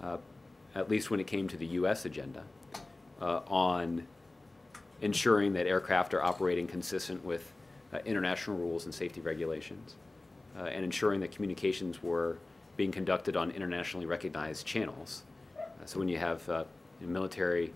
uh, at least when it came to the U.S. agenda, uh, on ensuring that aircraft are operating consistent with international rules and safety regulations, and ensuring that communications were being conducted on internationally recognized channels. So when you have military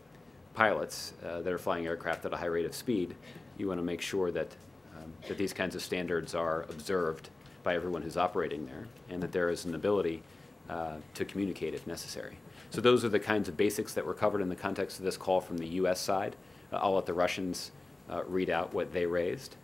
pilots uh, that are flying aircraft at a high rate of speed, you want to make sure that, um, that these kinds of standards are observed by everyone who's operating there, and that there is an ability uh, to communicate if necessary. So those are the kinds of basics that were covered in the context of this call from the U.S. side. Uh, I'll let the Russians uh, read out what they raised.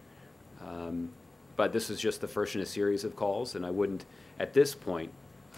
Um, but this is just the first in a series of calls, and I wouldn't, at this point,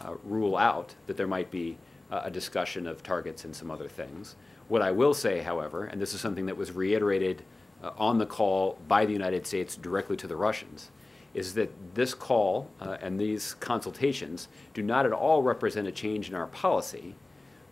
uh, rule out that there might be uh, a discussion of targets and some other things. What I will say, however, and this is something that was reiterated uh, on the call by the United States directly to the Russians, is that this call uh, and these consultations do not at all represent a change in our policy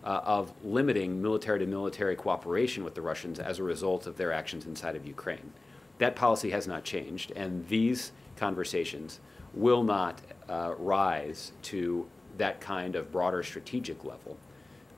uh, of limiting military to military cooperation with the Russians as a result of their actions inside of Ukraine. That policy has not changed, and these conversations will not uh, rise to that kind of broader strategic level.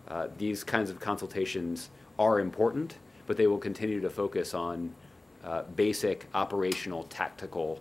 Uh, these kinds of consultations are important, but they will continue to focus on uh, basic operational, tactical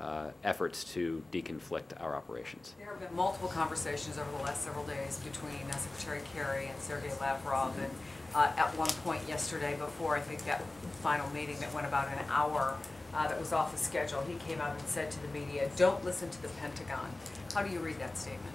uh, efforts to deconflict our operations. There have been multiple conversations over the last several days between uh, Secretary Kerry and Sergei Lavrov, and uh, at one point yesterday, before I think that final meeting that went about an hour, uh, that was off the schedule, he came out and said to the media, "Don't listen to the Pentagon." How do you read that statement?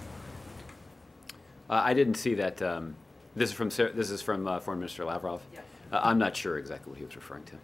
Uh, I didn't see that. Um, this is from this is from uh, Foreign Minister Lavrov. Yeah. I'm not sure exactly what he was referring to.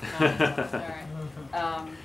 Don't want to even venture. No, All right. Um,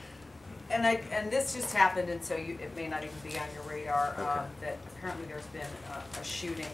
And I, and this just happened, and so you, it may not even be on your radar, uh, Okay. that apparently there's been a, a shooting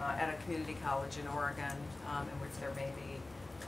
uh, at a community college in Oregon, um, in which there may be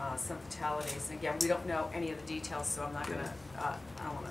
uh, some fatalities. And again, we don't know any of the details, so I'm not gonna, uh, I don't wanna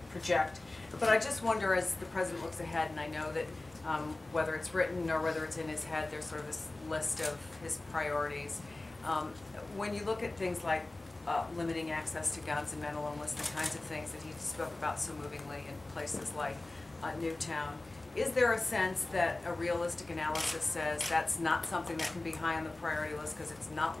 project. But I just wonder, as the president looks ahead, and I know that um, whether it's written or whether it's in his head, there's sort of this list of his priorities. Um, When you look at things like uh, limiting access to guns and mental illness, the kinds of things that he spoke about so movingly in places like uh, Newtown, is there a sense that a realistic analysis says that's not something that can be high on the priority list because it's not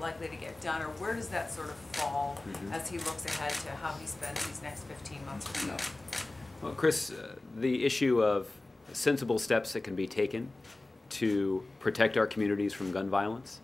likely to get done? Or where does that sort of fall Mhm. as he looks ahead to how he spends these next fifteen months or so? Well, Chris, uh, the issue of sensible steps that can be taken to protect our communities from gun violence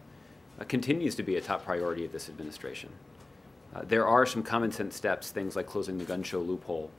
uh, continues to be a top priority of this administration. Uh, there are some common sense steps, things like closing the gun show loophole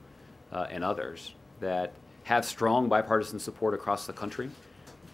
uh, and others, that have strong bipartisan support across the country.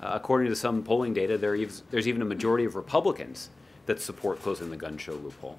Uh, according to some polling data, there is, there's even a majority of Republicans that support closing the gun show loophole.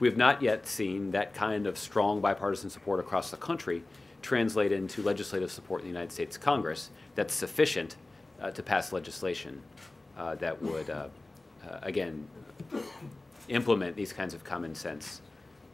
We have not yet seen that kind of strong bipartisan support across the country translate into legislative support in the United States Congress that's sufficient uh, to pass legislation uh, that would, again, implement these kinds of common sense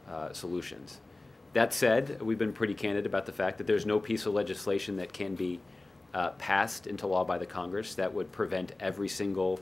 uh, solutions. That said, we've been pretty candid about the fact that there's no piece of legislation that can be uh, passed into law by the Congress that would prevent every single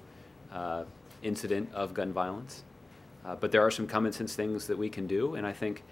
uh, incident of gun violence. Uh, but there are some common sense things that we can do, and I think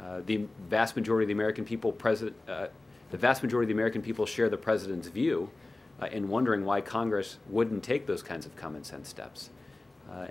uh, the vast majority of the American people, uh, the vast majority of the American people share the president's view in wondering why Congress wouldn't take those kinds of common sense steps.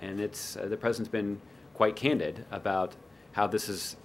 And it's the president's been quite candid about how this is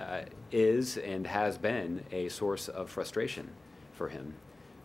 uh, is and has been a source of frustration for him.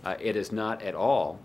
Uh, it has not at all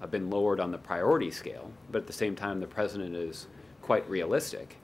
uh, been lowered on the priority scale, but at the same time, the president is quite realistic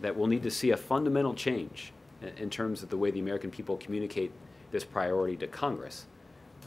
that we'll need to see a fundamental change in, in terms of the way the American people communicate this priority to Congress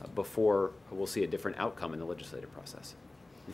uh, before we'll see a different outcome in the legislative process.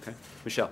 Okay, Michelle.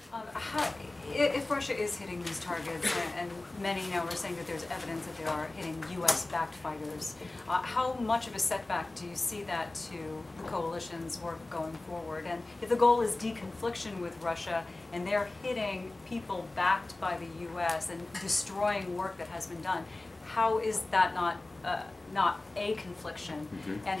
Um, how, if Russia is hitting these targets, and- and many now are saying that there's evidence that they are hitting U.S.-backed fighters, uh, how much of a setback do you see that to the coalition's work going forward? And if the goal is deconfliction with Russia, and they're hitting people backed by the U.S. and destroying work that has been done, how is that not, uh, not a confliction? Mhm. And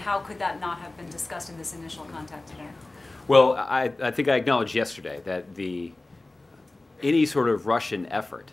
how could that not have been discussed in this initial contact today? Well, I, I think I acknowledged yesterday that the any sort of Russian effort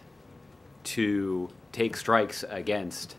to take strikes against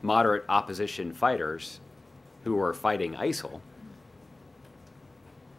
moderate opposition fighters who are fighting ISIL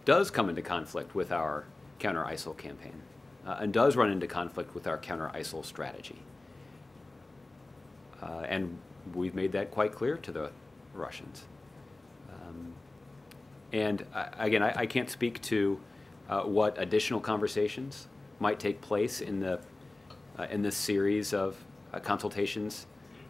does come into conflict with our counter ISIL campaign uh, and does run into conflict with our counter ISIL strategy. Uh, and we've made that quite clear to the Russians. Um, and I, again, I, I can't speak to uh, what additional conversations might take place in the uh, in this series of uh, consultations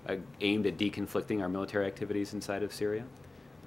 uh, aimed at deconflicting our military activities inside of Syria.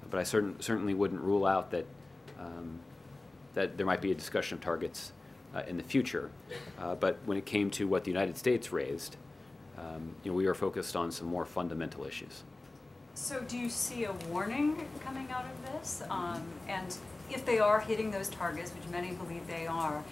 But I certain, certainly wouldn't rule out that um, that there might be a discussion of targets uh, in the future. Uh, but when it came to what the United States raised, um, you know, we were focused on some more fundamental issues. So do you see a warning coming out of this? Um, and if they are hitting those targets, which many believe they are,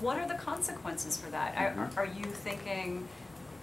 what are the consequences for that? Are, Mhm. are you thinking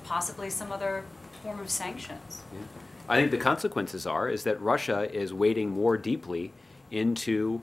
possibly some other form of sanctions? Yeah. I think the consequences are is that Russia is wading more deeply into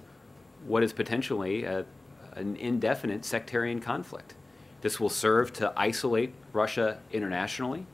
what is potentially a, an indefinite sectarian conflict. This will serve to isolate Russia internationally,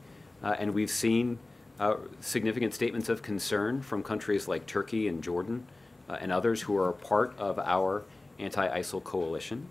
uh, and we've seen uh, significant statements of concern from countries like Turkey and Jordan uh, and others who are a part of our anti-ISIL coalition.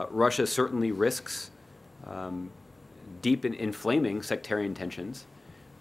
Uh, Russia certainly risks um, deep in inflaming sectarian tensions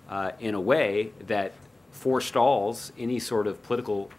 uh, in a way that forestalls any sort of political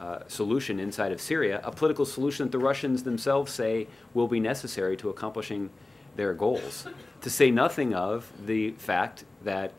uh, solution inside of Syria, a political solution that the Russians themselves say will be necessary to accomplishing their goals. to say nothing of the fact that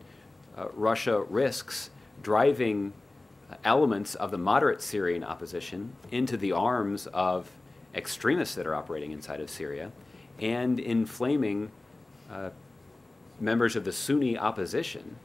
uh, Russia risks driving elements of the moderate Syrian opposition into the arms of extremists that are operating inside of Syria and inflaming uh, members of the Sunni opposition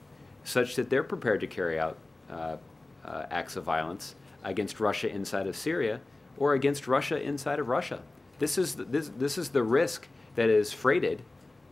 such that they're prepared to carry out uh, uh, acts of violence against Russia inside of Syria or against Russia inside of Russia. This is the, this, this is the risk that is freighted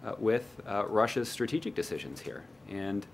uh, with uh, Russia's strategic decisions here. And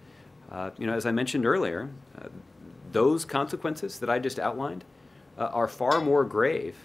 uh, you know, as I mentioned earlier, those consequences that I just outlined are far more grave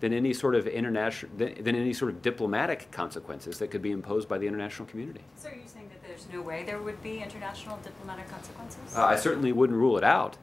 than any sort of international than, than any sort of diplomatic consequences that could be imposed by the international community. So are you saying that there's no way there would be international diplomatic consequences? Uh, I certainly wouldn't rule it out,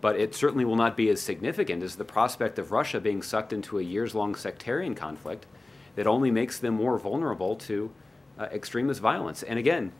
but it certainly will not be as significant as the prospect of Russia being sucked into a years-long sectarian conflict that only makes them more vulnerable to uh, extremist violence. And again,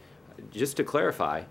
just to clarify,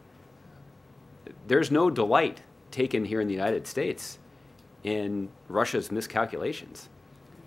there's no delight taken here in the United States in Russia's miscalculations.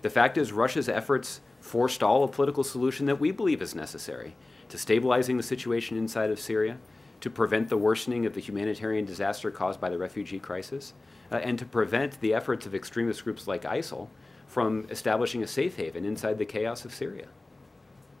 The fact is, Russia's efforts forestall a political solution that we believe is necessary to stabilizing the situation inside of Syria, to prevent the worsening of the humanitarian disaster caused by the refugee crisis, uh, and to prevent the efforts of extremist groups like ISIL from establishing a safe haven inside the chaos of Syria.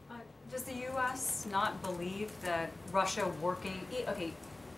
Uh, Does the U.S. not believe that Russia working, okay,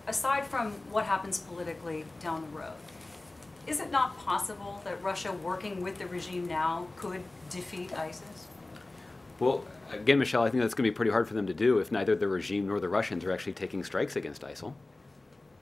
aside from what happens politically down the road, is it not possible that Russia working with the regime now could defeat ISIS? Well, again, Michelle, I think that's going to be pretty hard for them to do if neither the regime nor the Russians are actually taking strikes against ISIL.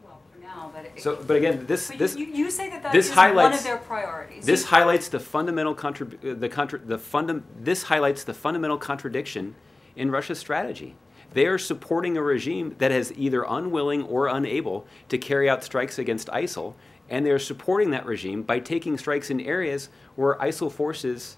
Well, for now, but it. So, but again, this But this you, you say that that this is one of their priorities. this highlights the fundamental contrib- uh, the contra- the fundam- this highlights the fundamental contradiction in Russia's strategy. They are supporting a regime that is either unwilling or unable to carry out strikes against ISIL, and they are supporting that regime by taking strikes in areas where ISIL forces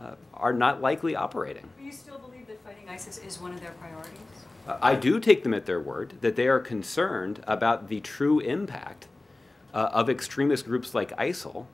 uh, are not likely operating. Do you still believe that fighting ISIS is one of their priorities? Uh, I do take them at their word that they are concerned about the true impact uh, of extremist groups like ISIL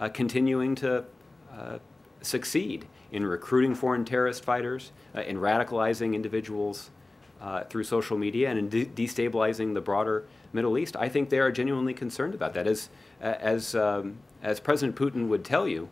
uh, continuing to uh, succeed in recruiting foreign terrorist fighters, uh, in radicalizing individuals uh, through social media, and in de- destabilizing the broader Middle East. I think they are genuinely concerned about that. As, as, um, as President Putin would tell you,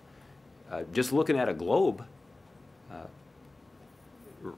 uh, just looking at a globe,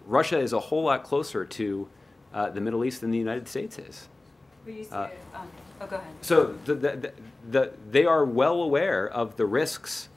Russia is a whole lot closer to uh, the Middle East than the United States is. But you see Uh, um, oh, go ahead. So the, the, the, the, they are well aware of the risks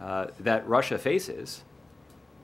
uh, that Russia faces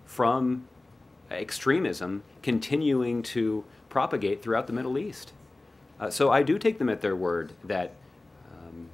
from extremism continuing to propagate throughout the Middle East. Uh, so I do take them at their word that, um,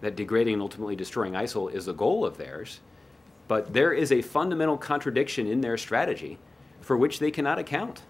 that degrading and ultimately destroying ISIL is a goal of theirs, but there is a fundamental contradiction in their strategy for which they cannot account.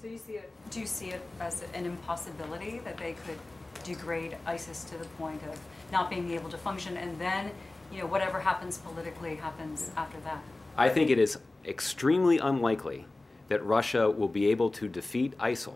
So you see it, do you see it as an impossibility that they could degrade ISIS to the point of not being able to function and then, you know, whatever happens politically happens after that? I think it is extremely unlikely that Russia will be able to defeat ISIL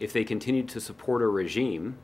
if they continue to support a regime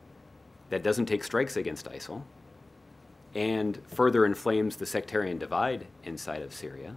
that doesn't take strikes against ISIL and further inflames the sectarian divide inside of Syria,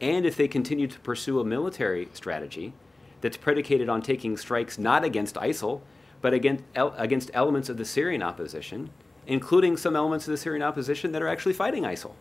and if they continue to pursue a military strategy that's predicated on taking strikes not against ISIL, but against, against elements of the Syrian opposition, including some elements of the Syrian opposition that are actually fighting ISIL.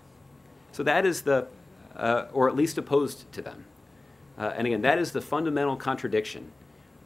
So that is the, uh, or at least opposed to them. Uh, and again, that is the fundamental contradiction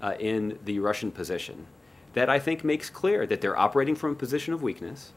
uh, in the Russian position that I think makes clear that they're operating from a position of weakness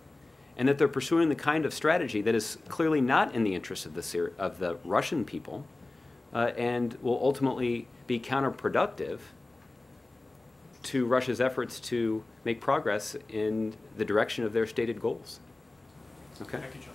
and that they're pursuing the kind of strategy that is clearly not in the interest of the, Syri- of the Russian people uh, and will ultimately be counterproductive to Russia's efforts to make progress in the direction of their stated goals. Okay? Thank you, Josh.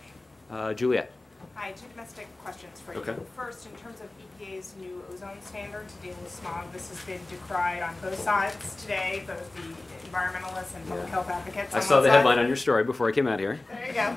Uh, Juliet. Hi, two domestic questions for you. Okay. First, in terms of EPA's new ozone standard to deal with smog, this has been decried on both sides today, both the environmentalists and public Yeah. health advocates I saw the side. headline on your story before I came out here. There you go.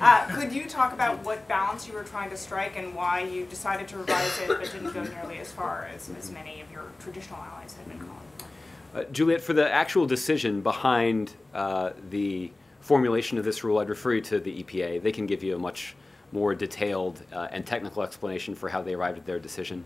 Uh, could you talk about what balance you were trying to strike and why you decided to revise it but didn't go nearly as far as, as many of your traditional allies had been calling for? Uh, Juliet, for the actual decision behind uh, the formulation of this rule, I'd refer you to the EPA. They can give you a much more detailed uh, and technical explanation for how they arrived at their decision.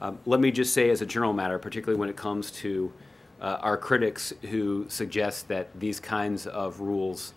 Um, let me just say, as a general matter, particularly when it comes to uh, our critics who suggest that these kinds of rules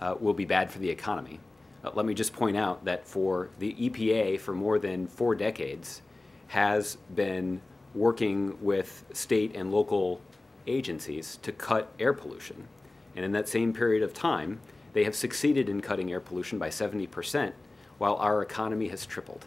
uh, will be bad for the economy, uh, let me just point out that for the EPA, for more than four decades, has been working with state and local agencies to cut air pollution. And in that same period of time, they have succeeded in cutting air pollution by 70%, while our economy has tripled.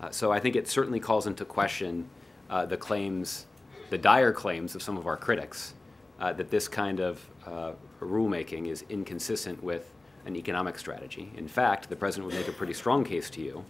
Uh, so I think it certainly calls into question uh, the claims, the dire claims of some of our critics, uh, that this kind of uh, rulemaking is inconsistent with an economic strategy. In fact, the president would make a pretty strong case to you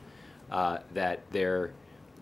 uh, that there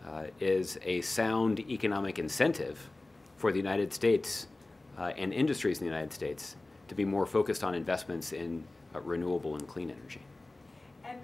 uh, is a sound economic incentive for the United States and industries in the United States to be more focused on investments in renewable and clean energy.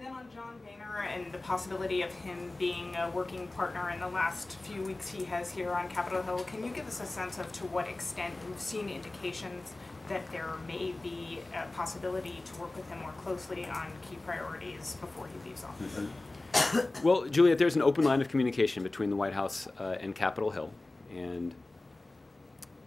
And then on John Boehner and the possibility of him being a working partner in the last few weeks he has here on Capitol Hill, can you give us a sense of to what extent we've seen indications that there may be a possibility to work with him more closely on key priorities before he leaves office? Well, Juliet, there's an open line of communication between the White House uh, and Capitol Hill. And,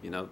you know,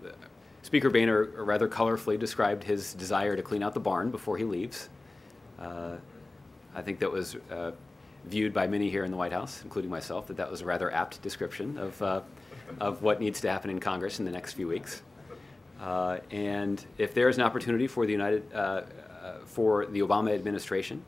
Speaker Boehner rather colorfully described his desire to clean out the barn before he leaves. Uh, I think that was uh, viewed by many here in the White House, including myself, that that was a rather apt description of, uh, of what needs to happen in Congress in the next few weeks. Uh, and if there is an opportunity for the United, uh, uh, for the Obama administration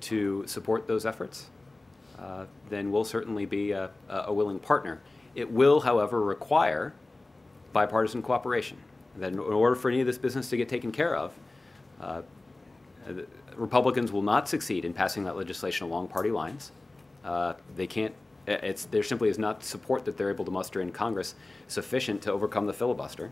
to support those efforts, uh, then we'll certainly be a, a willing partner. It will, however, require bipartisan cooperation. That in order for any of this business to get taken care of, uh, Republicans will not succeed in passing that legislation along party lines. Uh, they can't. It's there simply is not support that they're able to muster in Congress sufficient to overcome the filibuster,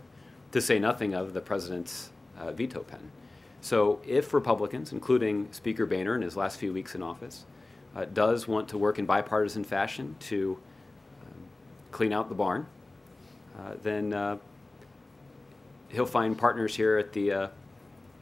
to say nothing of the president's uh, veto pen. So, if Republicans, including Speaker Boehner in his last few weeks in office, uh, does want to work in bipartisan fashion to um, clean out the barn, uh, then uh, he'll find partners here at the uh,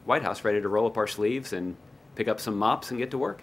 White House ready to roll up our sleeves and pick up some mops and get to work.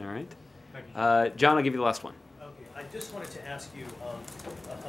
All right. Uh, John, I'll give you the last one. Okay, I just wanted to ask you um,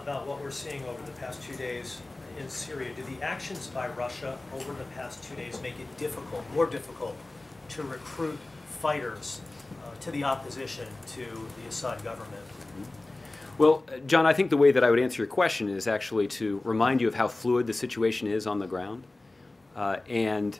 about what we're seeing over the past two days in Syria. Do the actions by Russia over the past two days make it difficult, more difficult, to recruit fighters uh, to the opposition to the Assad government? Well, John, I think the way that I would answer your question is actually to remind you of how fluid the situation is on the ground. Uh, and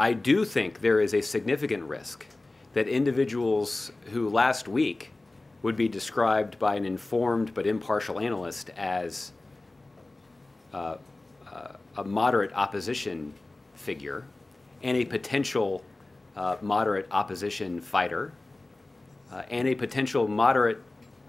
I do think there is a significant risk that individuals who last week would be described by an informed but impartial analyst as uh, uh, a moderate opposition figure and a potential uh, moderate opposition fighter uh, and a potential moderate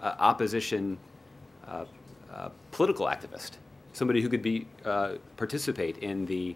uh, opposition uh, political activist, somebody who could be participate in the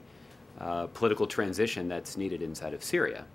political transition that's needed inside of Syria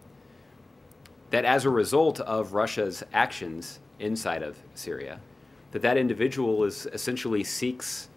that as a result of Russia's actions inside of Syria, that that individual is essentially seeks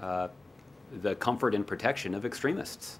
uh, the comfort and protection of extremists,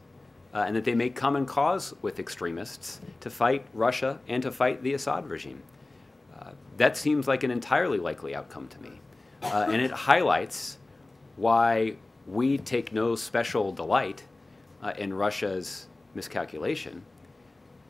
uh, and that they make common cause with extremists to fight Russia and to fight the Assad regime. Uh, that seems like an entirely likely outcome to me, uh, and it highlights why we take no special delight uh, in Russia's miscalculation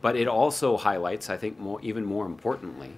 but it also highlights, I think, more, even more importantly,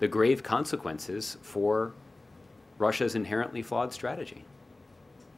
the grave consequences for Russia's inherently flawed strategy.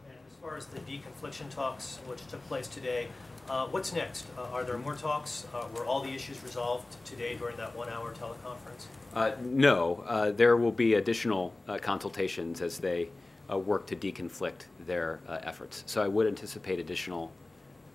And as far as the deconfliction talks, which took place today, uh, what's next? Uh, are there more talks? Uh, were all the issues resolved today during that one-hour teleconference? Uh, no, uh, there will be additional uh, consultations as they work to deconflict their efforts. So I would anticipate additional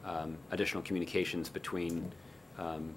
um, additional communications between um,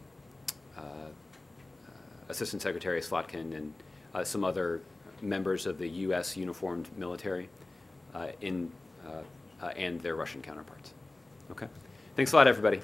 uh, uh, Assistant Secretary Slotkin and uh, some other members of the U.S. uniformed military in, and their Russian counterparts. Okay? Thanks a lot, everybody.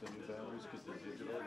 The new batteries because they're digital.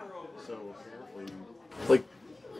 So apparently, like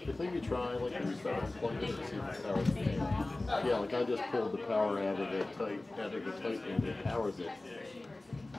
the thing you try, like you start unplugging it, see if power's. Yeah, like I just pulled the power out of the tight, out of the tight end, it powers it.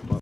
But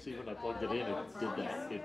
See, when I plugged it in, it did that. It,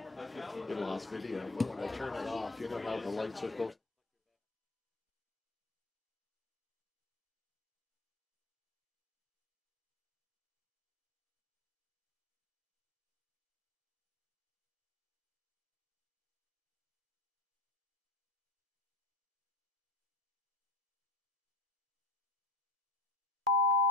it lost video. But when I turn it off, you know how the lights are supposed